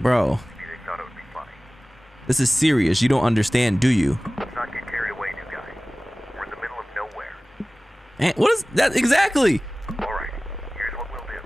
Bro, Maybe they thought it would be funny. This is serious. You don't understand, do you? Let's not get carried away, new guy. We're in the middle of nowhere. And what is that exactly? Alright, here's what we'll do.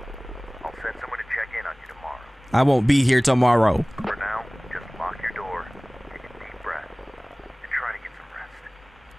I'll send someone to check in on you tomorrow. I won't be here tomorrow. For now, just lock your door, take a deep breath, and try to get some rest.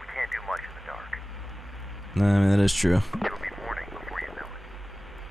We can't do much in the dark. I mean, that is true. It'll be morning before you know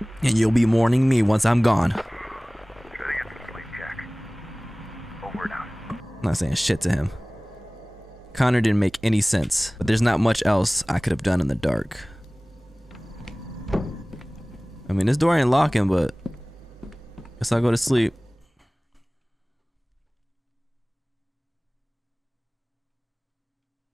it. And you'll be mourning me once I'm gone. Try to get some sleep, Jack. Over and out. I'm not saying shit to him. Connor didn't make any sense, but there's not much else I could have done in the dark. I mean, this door ain't locking, but guess I'll go to sleep.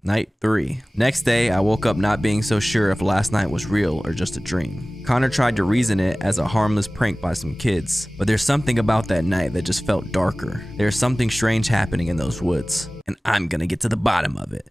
Night 3. Next day, I woke up not being so sure if last night was real or just a dream. Connor tried to reason it as a harmless prank by some kids, but there's something about that night that just felt darker. There's something strange happening in those woods, and I'm gonna get to the bottom of it.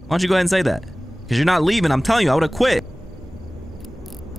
Why don't you go ahead and say that? Because you're not leaving, I'm telling you, I would have quit.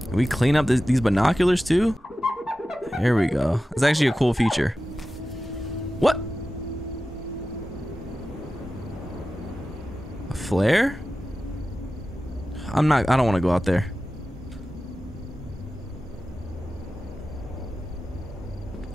Can we clean up these binoculars too? Here we go. It's actually a cool feature. What? A flare? I'm not, I don't want to go out there.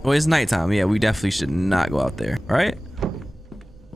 Oh, it's nighttime. Yeah, we definitely should not go out there. All right?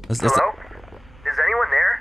Let's, let's, Hello? Is anyone there?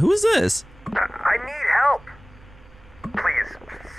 who is this? I, I need help. Please,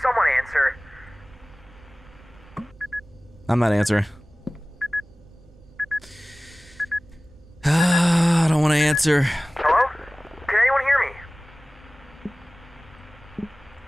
someone answer. I'm not answering. I don't want to answer. Hello? Can anyone hear me?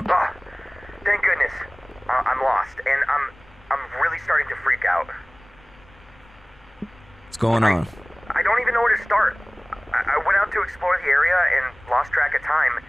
Oh, thank goodness. Uh, I'm lost, and I'm I'm really starting to freak out. What's going on? I don't even know where to start. I, I went out to explore the area and lost track of time,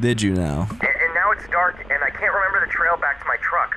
Did you now? and, and now it's dark, and I can't remember the trail back to my truck.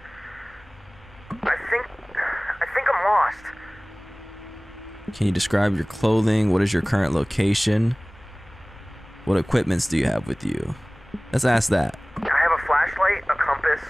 I think I think I'm lost. Can you describe your clothing? What is your current location? What equipments do you have with you? Let's ask that. I have a flashlight, a compass,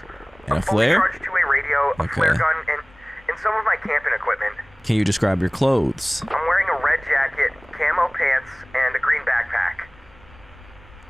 And a fully flare? charged two-way radio, a Okay. flare gun, and and some of my camping equipment. Can you describe your clothes? I'm wearing a red jacket, camo pants, and a green backpack.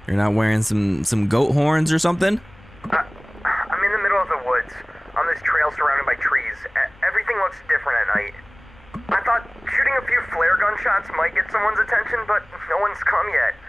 You're not wearing some some goat horns or something? Uh, I'm in the middle of the woods, on this trail surrounded by trees. Everything looks different at night. I thought shooting a few flare gun shots might get someone's attention, but no one's come yet.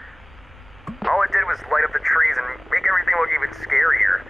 All it did was light up the trees and make everything look even scarier.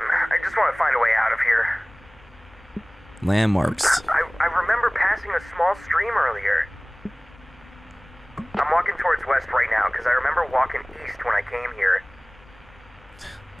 I just want to find a way out of here. Landmarks. I, I remember passing a small stream earlier. I'm walking towards west right now because I remember walking east when I came here.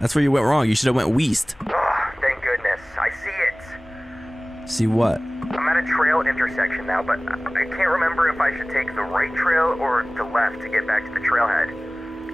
That's where you went wrong. You should have went west. Oh, thank goodness. I see it. See what? I'm at a trail intersection now, but I can't remember if I should take the right trail or the left to get back to the trailhead.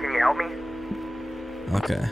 Can you help me? Okay.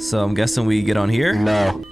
So I'm guessing we get on here? No.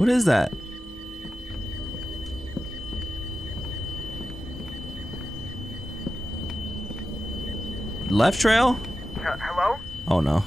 What is that? Left trail? H- hello? Oh no.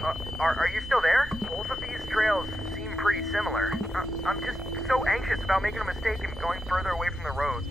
Uh, are, are you still there? Both of these trails seem pretty similar. Uh, I'm just so anxious about making a mistake and going further away from the road.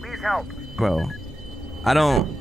Please help. Bro. I don't.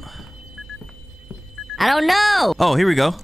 I don't know. Oh, here we go.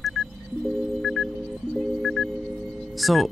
So,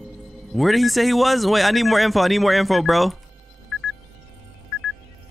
where did he say he was? Wait, I need more info. I need more info, bro.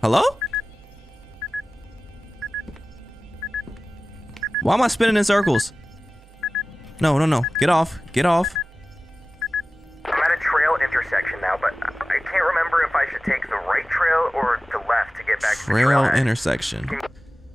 Hello? Why am I spinning in circles? No, no, no. Get off. Get off. I'm at a trail intersection now, but I can't remember if I should take the right trail or the left to get back to the Trail intersection.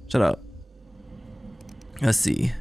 Shut up. Let's see.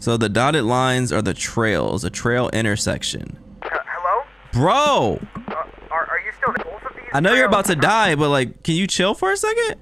So the dotted lines are the trails, a trail intersection. Hello? Bro, Uh, are, are you still? Both of these I know you're about to die, but like, can you chill for a second?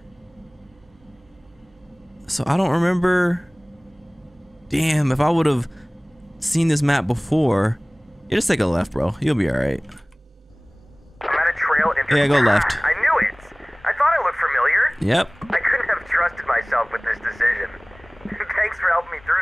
So I don't remember. Damn, if I would have seen this map before, you just take a left, bro. You'll be all right. I'm at a trail intersection. Yeah, go left. I knew it. I thought it looked familiar. Yep. I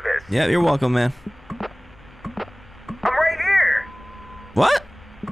service. Yeah, you're welcome, man. I'm right here. What?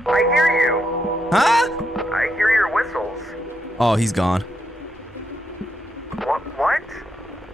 I hear you. Huh? I hear your whistles. Oh, he's gone. What? What?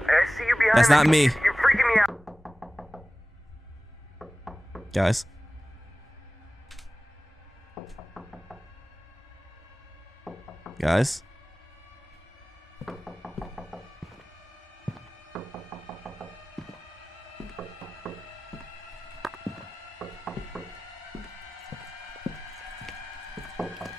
I see you behind That's not me. You're freaking me out. Guys. Guys.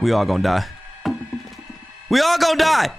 We all gonna die. We all gonna die!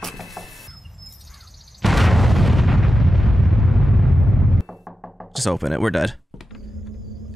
Just open it. We're dead.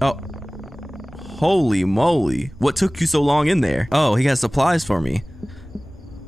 Oh. Holy moly. What took you so long in there? Oh, he got supplies for me.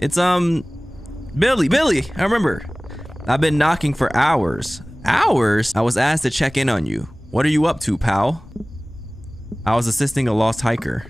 It's, um, Billy. Billy, I remember. I've been knocking for hours. Hours? I was asked to check in on you. What are you up to, pal? I was assisting a lost hiker.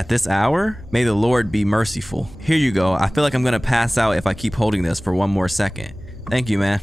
At this hour? May the Lord be merciful. Here you go. I feel like I'm gonna pass out if I keep holding this for one more second. Thank you, man.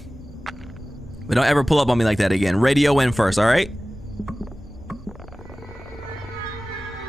But don't ever pull up on me like that again. Radio in first, alright?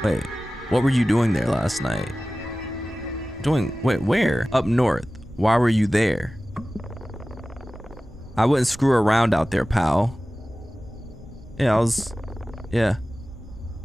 Wait, what were you doing there last night? Doing, wait, where? Up north. Why were you there? I wouldn't screw around out there, pal. Yeah, I was, yeah.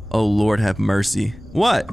Oh Lord have mercy. What?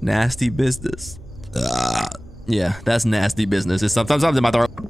Nasty business. Ah, yeah, that's nasty business. It's sometimes something about the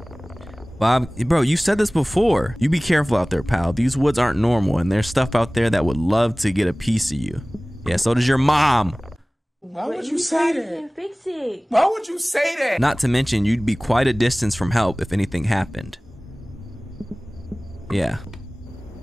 Bob, bro, you said this before. You be careful out there, pal. These woods aren't normal, and there's stuff out there that would love to get a piece of you. Yeah, so does your mom. Why would you say that? Fix it. Why would you say that? Not to mention, you'd be quite a distance from help if anything happened. Yeah.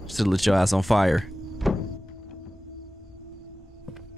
Just to lit your ass on fire.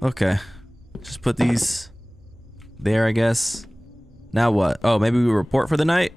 Okay. Just put these there, I guess. Now what? Oh, maybe we report for the night?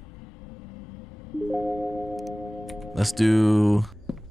Let's do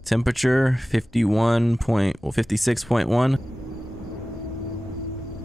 temperature 51 point, well 56.1.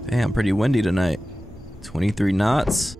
Damn, pretty windy tonight. 23 knots.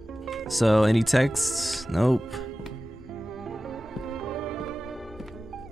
So any texts? Nope.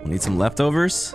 We need some leftovers.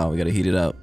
Oh, we gotta heat it up.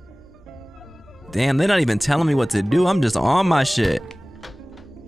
Damn, they're not even telling me what to do. I'm just on my shit.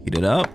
Heat it up.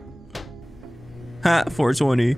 Ha, 420.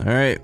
All right.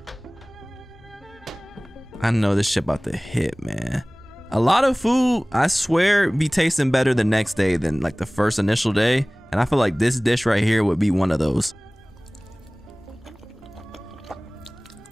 I know this shit about to hit, man. A lot of food, I swear, be tasting better the next day than like the first initial day. And I feel like this dish right here would be one of those.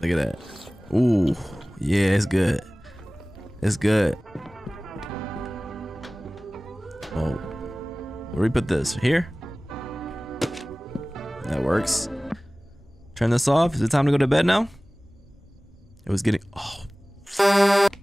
Look at that. Ooh, yeah, it's good. It's good. Oh, where we put this? Here? That works. Turn this off. Is it time to go to bed now? It was getting, oh.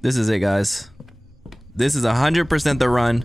This is it, guys. This is 100% the run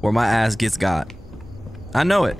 where my ass gets got. I know it.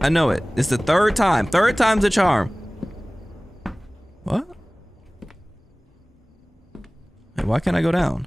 I know it. It's the third time. Third time's a charm. What? Wait, why can't I go down?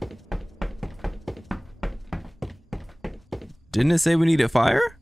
Didn't it say we needed fire?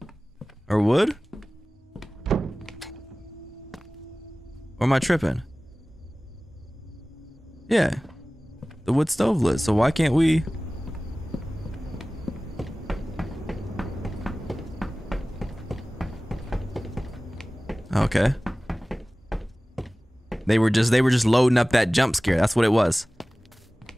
Or wood? Or am I tripping? Yeah. The wood stove lit, so why can't we... Okay. They were just they were just loading up that jump scare. That's what it was.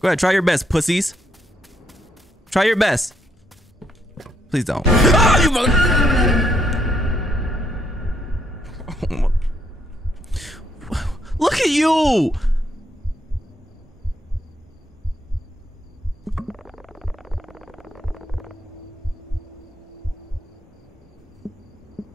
Go ahead, try your best, pussies. Try your best. Please don't. Ah, you mother- Oh Look at you!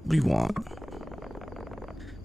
What do you want?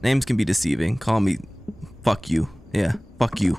Names can be deceiving. Call me fuck you. Yeah, fuck you.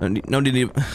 No need, no need to...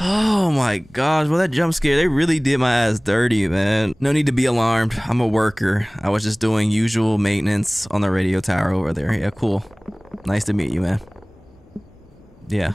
Oh my gosh, well that jump scare, they really did my ass dirty, man. No need to be alarmed. I'm a worker. I was just doing usual maintenance on the radio tower over there. Yeah, cool. Nice to meet you, man. Yeah.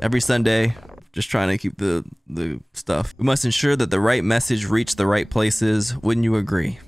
Every Sunday, just trying to keep the the stuff. We must ensure that the right message reach the right places. Wouldn't you agree?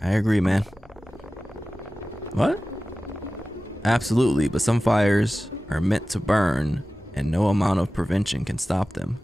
I agree, man. What? Absolutely, but some fires are meant to burn, and no amount of prevention can stop them.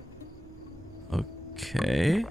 Okay.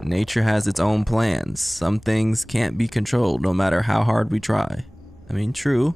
Nature has its own plans. Some things can't be controlled no matter how hard we try. I mean, true.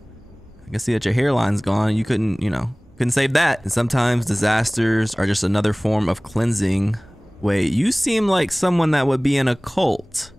I can see that your hairline's gone. You couldn't, you know, couldn't save that. And sometimes disasters are just another form of cleansing. Wait, you seem like someone that would be in a cult.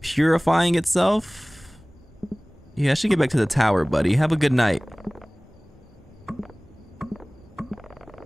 Purifying itself? Yeah, I should get back to the tower, buddy. Have a good night.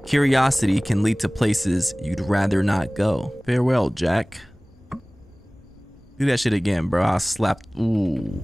Curiosity can lead to places you'd rather not go. Farewell, Jack. Do that shit again, bro. I slapped. Ooh.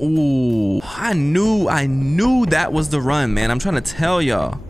Ooh. I knew, I knew that was the run, man. I'm trying to tell y'all.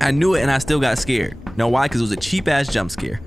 I knew it and I still got scared. Know why? Because it was a cheap ass jump scare.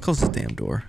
Close the damn door.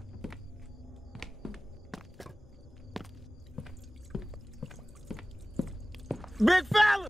Big fella!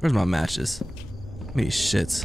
Where's my matches? Me shits.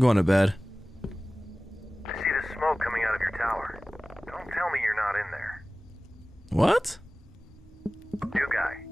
Going to bed. I see the smoke coming out of your tower. Don't tell me you're not in there. What? New guy.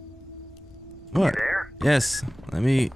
What? there? Yes. Let me.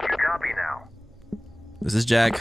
You copy now. This is Jack.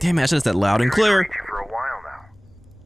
Damn! I should have said loud and clear. For a while now.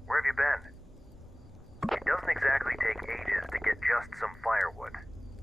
Where have you been? It doesn't exactly take ages to get just some firewood.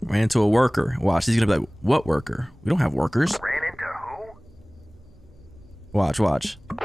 Ran into a worker. Watch. He's gonna be like, "What worker? We don't have workers." Ran into who? Watch. Watch. Is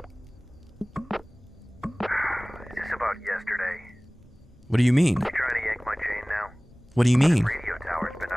this about yesterday? What do you mean? You trying to yank my chain now? What do you mean? Radio tower's been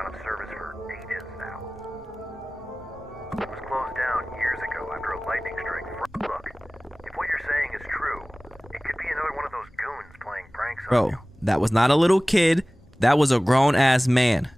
Bro, that was not a little kid. That was a grown ass man.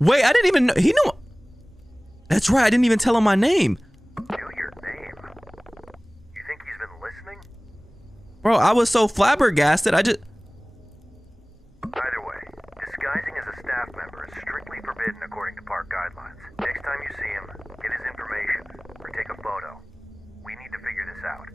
Wait, I didn't even know. He knew. That's right. I didn't even tell him my name. Knew your name. You think he's been listening? Bro, I was so flabbergasted. I just. Either way, disguising as a staff member is strictly forbidden according to park guidelines. Next time you see him, get his information or take a photo. We need to figure this out.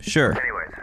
Sure. Anyways,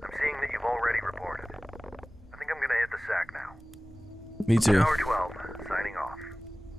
I'm seeing that you've already reported. I think I'm gonna hit the sack now. Me too. Tower 12, signing off.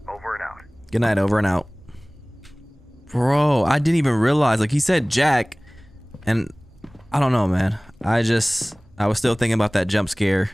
Over and out. Good night. Over and out. Bro, I didn't even realize. Like he said, Jack, and I don't know, man. I just I was still thinking about that jump scare.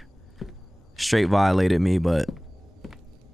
Straight violated me, but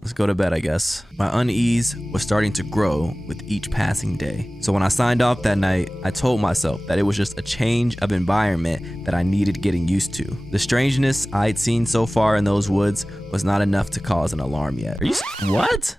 let's go to bed, I guess. My unease was starting to grow with each passing day. So when I signed off that night, I told myself that it was just a change of environment that I needed getting used to. The strangeness I'd seen so far in those woods was not enough to cause an alarm yet. Are you what?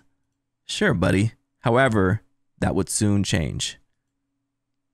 Sure, buddy. However, that would soon change.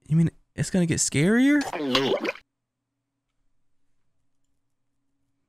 You mean it's gonna get scarier?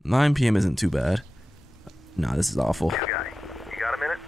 9 p.m. isn't too bad. Nah, this is awful. New guy, you got a minute?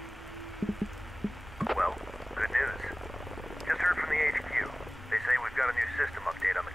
Well, good news. Just heard from the HQ. They say we've got a new system update on the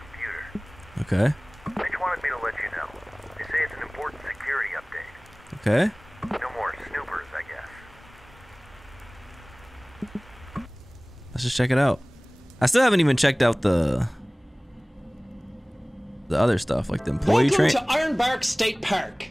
computer. Okay. Mitch wanted me to let you know. They say it's an important security update. Okay. No more snoopers, I guess. Let's just check it out. I still haven't even checked out the the other stuff, like the employee Welcome train. to Ironbark State Park.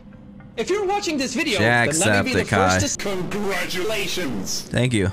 If you're watching this video, then let me be the Jacksepticeye. first to congratulations. Thank you.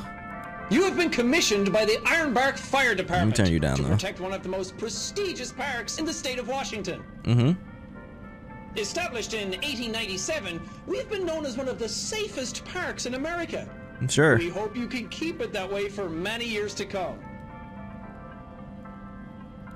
You have been commissioned by the Ironbark Fire Department turn you down, to though. protect one of the most prestigious parks in the state of Washington. Mm-hmm. Established in 1897, we've been known as one of the safest parks in America. Sure. We hope you can keep it that way for many years to come.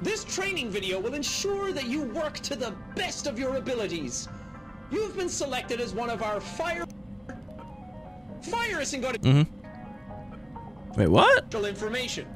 This training video will ensure that you work to the best of your abilities. You've been selected as one of our fire. Fire isn't going to. Mm-hmm. Wait, what? Information.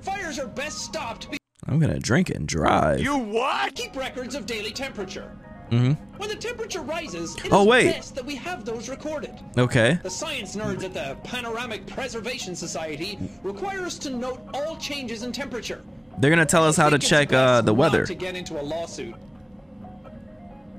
Fires are best stopped. I'm gonna drink and drive. You what? Keep records of daily temperature. Mm-hmm. When the temperature rises, it is Oh, wait. best that we have those recorded. Okay. The science nerds at the Panoramic Preservation Society require us to note all changes in temperature. They're gonna tell us how to check uh, the weather. to get into a lawsuit.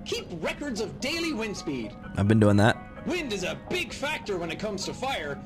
Keep records of daily wind speed. I've been doing that. Wind is a big factor when it comes to fire.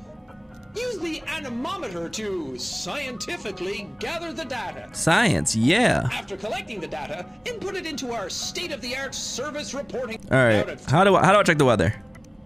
Use the anemometer to scientifically gather the data. Science, yeah. After collecting the data, input it into our state-of-the-art service reporting. All right. How do I, how do I check the weather?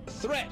Threat.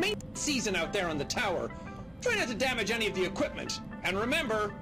Main season out there on the tower. Try not to damage any of the equipment. And remember,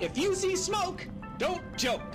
if you see smoke, don't joke.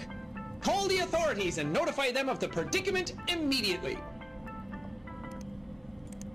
Call the authorities and notify them of the predicament immediately.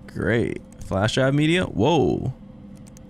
Great. Flash drive media. Whoa.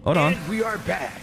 Hold on. And we are back.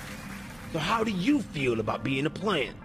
So how do you feel about being a plant?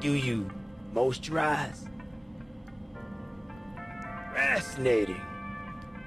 Do you moisturize? Fascinating.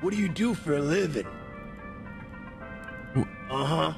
What do you do for a living? Uh-huh.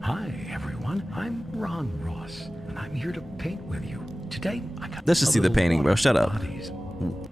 Hi, everyone. I'm Ron Ross, and I'm here to paint with you. Today, I got Let's just see the painting, bro. Shut up. bodies.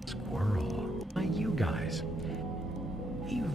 Squirrel. Why you guys?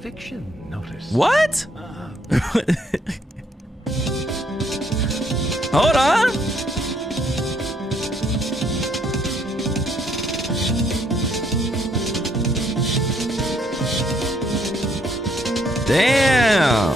Eviction notice. What? Uh, Hold on. Damn.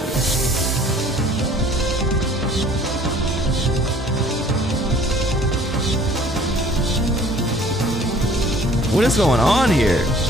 What is going on here?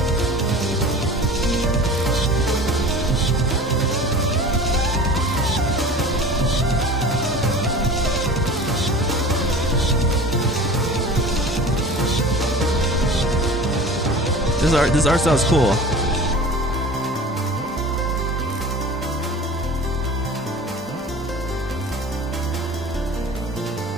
This art, this art style is cool.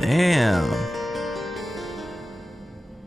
Damn.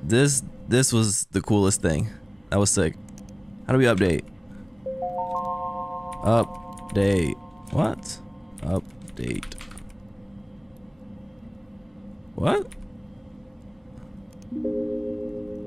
This this was the coolest thing. That was sick. How do we update? Update. What? Update. What?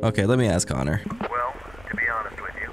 Okay, let me ask Connor. Well, to be honest with you,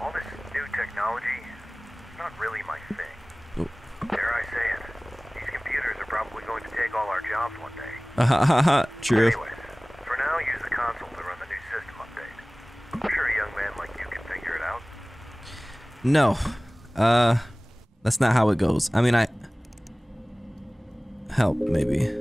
all this new technology is not really my thing. Dare I say it? These computers are probably going to take all our jobs one day. True. Anyways, for now, use the console to run the new system update. I'm sure a young man like you can figure it out. No. Uh that's not how it goes. I mean I help maybe.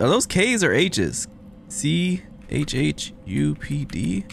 Are those K's or H's? C H H U P D?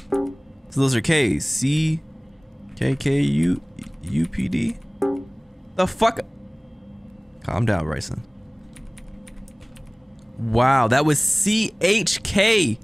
So those are K's. C K K U U P D? The fuck? Calm down, Brysen. Wow, that was C H K.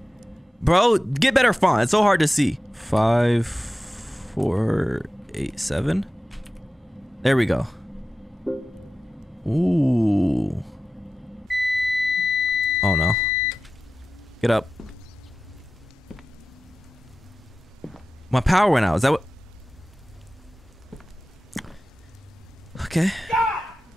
Bro, get better font. It's so hard to see. Five, four, eight, seven. There we go. Ooh. Oh no. Get up. My power went out. Is that what? Okay.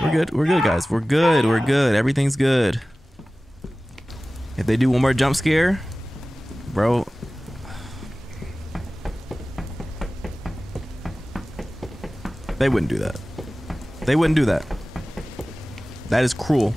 We're good. We're good, guys. We're good. We're good. Everything's good. If they do one more jump scare, bro. They wouldn't do that. They wouldn't do that. That is cruel.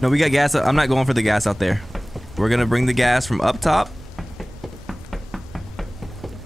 No, we got gas. I'm not going for the gas out there. We're gonna bring the gas from up top.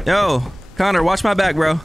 Yo, Connor, watch my back, bro.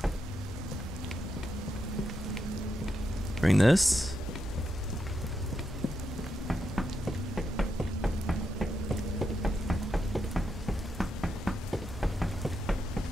Bring this.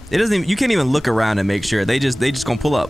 It doesn't even, you can't even look around and make sure. They just they just gonna pull up.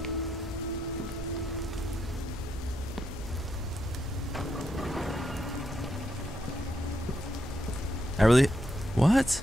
Really what?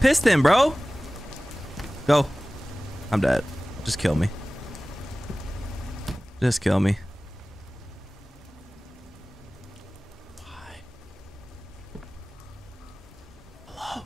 Piston, bro. Go. I'm dead. Just kill me. Just kill me. Why? Hello?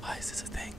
Why is this a thing?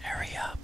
Hurry up.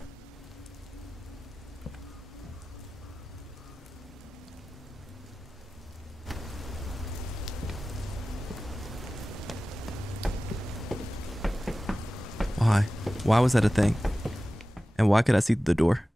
Why was that a thing? And why could I see the door?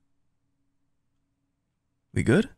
We good?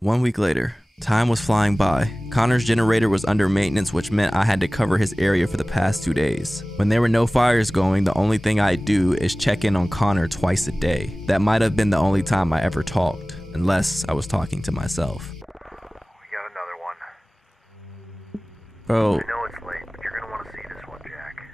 One week later, time was flying by. Connor's generator was under maintenance, which meant I had to cover his area for the past two days. When there were no fires going, the only thing I do is check in on Connor twice a day. That might have been the only time I ever talked, unless I was talking to myself. We got another one. Bro, I know it's late, but you're gonna want to see this one, Jack.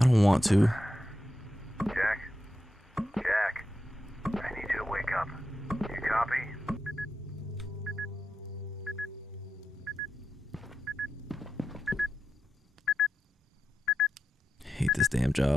I don't want to.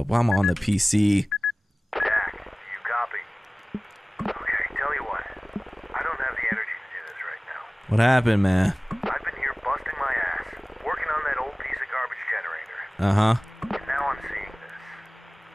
This damn job. Why am on the PC? Jack, you copy? Okay, tell you what. I don't have the energy to do this right now. What happened, man? I've been here busting my ass, working on that old piece of garbage generator. Uh huh. And now I'm seeing this.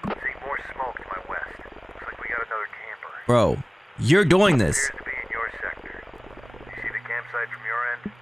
I'm seeing more smoke to my west. Looks like we got another camper. Bro, you're doing this to be in your sector. You see the campsite from your end?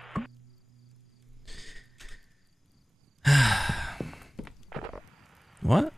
What?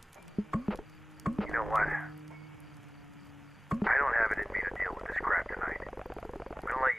You know what? I don't have it in me to deal with this crap tonight. I'm gonna let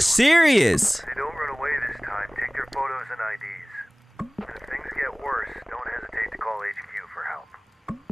you deal Are you serious? They don't run away this time, take their photos and IDs. And if things get worse, don't hesitate to call HQ for help.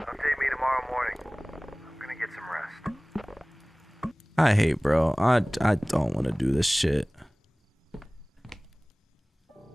Update me tomorrow morning. I'm gonna get some rest. I hate, bro. I, I don't want to do this shit.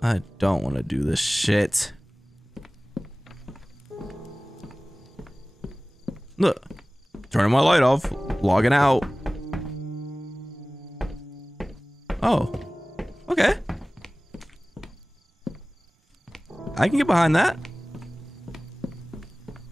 I don't want to do this shit. Look, turning my light off, logging out. Oh, okay. I can get behind that.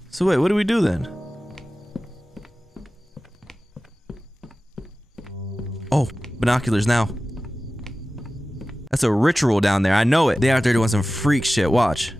So wait, what do we do then? Oh, binoculars now. That's a ritual down there. I know it. They out there doing some freak shit. Watch.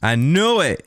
I knew it.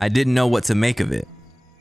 I didn't know what to make of it.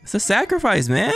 It's a sacrifice, man.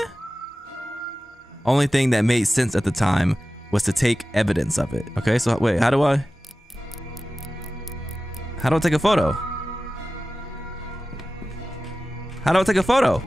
Only thing that made sense at the time was to take evidence of it. Okay, so wait, how do I? How do I take a photo? How do I take a photo?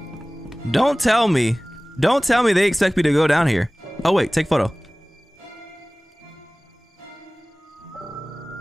Don't tell me. Don't tell me they expect me to go down here. Oh wait, take photo.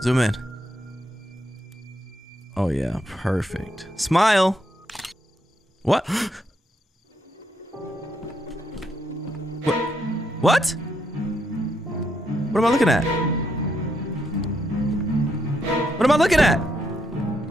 Zoom in. Oh yeah, perfect. Smile. What? what? What? What am I looking at? What am I looking at?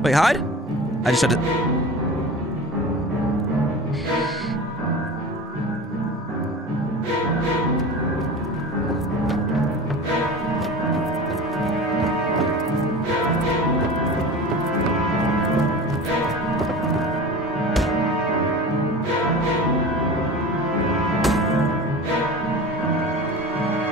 Wait, hide? I just had to.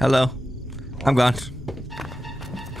Hello. I'm gone.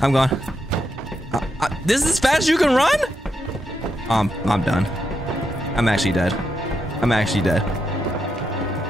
I'm gone. Uh, uh, this is as fast you can run? Um, I'm done. I'm actually dead. I'm actually dead.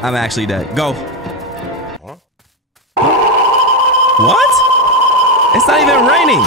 I'm actually dead. Go. What? It's not even raining.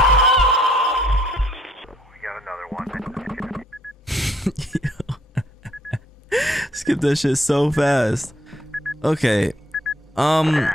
Skip that shit so fast. Okay. Um.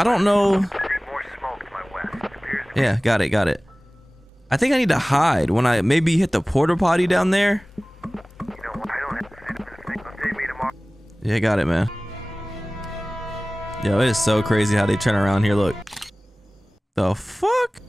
I don't know. Yeah, got it, got it. I think I need to hide when I maybe hit the porta potty down there. Yeah, got it, man. Yo, it is so crazy how they turn around here. Look. The fuck?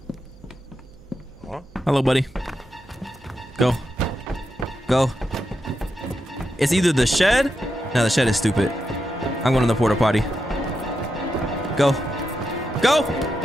Hello, buddy. Go. Go. It's either the shed. No, the shed is stupid. I'm going to the porta potty. Go. Go!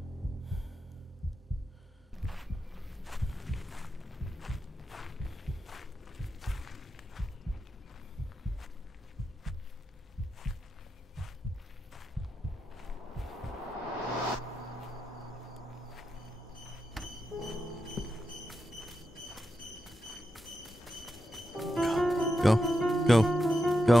Go.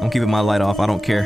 I'm keeping my light off. I don't care.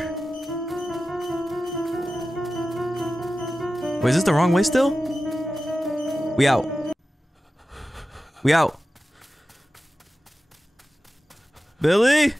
Wait, is this the wrong way still? We out. We out. Billy?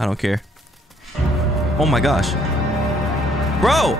I don't care. Oh my gosh. Bro!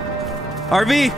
RV!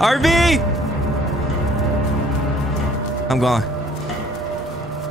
RV! I'm gone.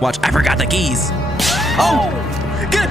Watch, I forgot the keys. Oh! It!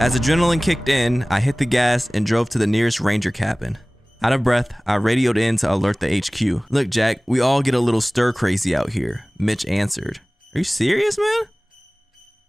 As adrenaline kicked in, I hit the gas and drove to the nearest ranger cabin. Out of breath, I radioed in to alert the HQ. Look, Jack, we all get a little stir crazy out here. Mitch answered. Are you serious, man?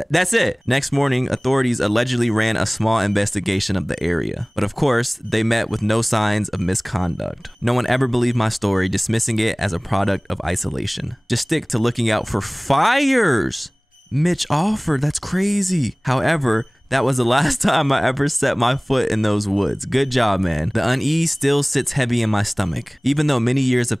Th- That's it. Next morning, authorities allegedly ran a small investigation of the area. But of course, they met with no signs of misconduct. No one ever believed my story, dismissing it as a product of isolation. Just stick to looking out for fires. Mitch offered. That's crazy. However, that was the last time I ever set my foot in those woods. Good job, man. The unease still sits heavy in my stomach. Even though many years have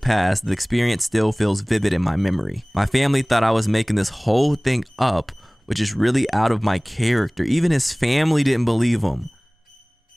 passed, the experience still feels vivid in my memory. My family thought I was making this whole thing up, which is really out of my character. Even his family didn't believe him.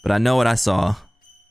But I know what I saw.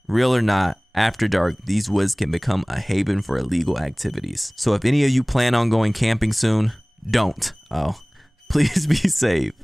Real or not, after dark, these woods can become a haven for illegal activities. So if any of you plan on going camping soon, don't. Oh, please be safe.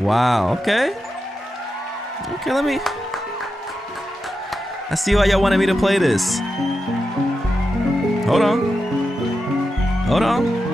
Wow, okay. Okay, let me. I see why y'all wanted me to play this. Hold on. Hold on.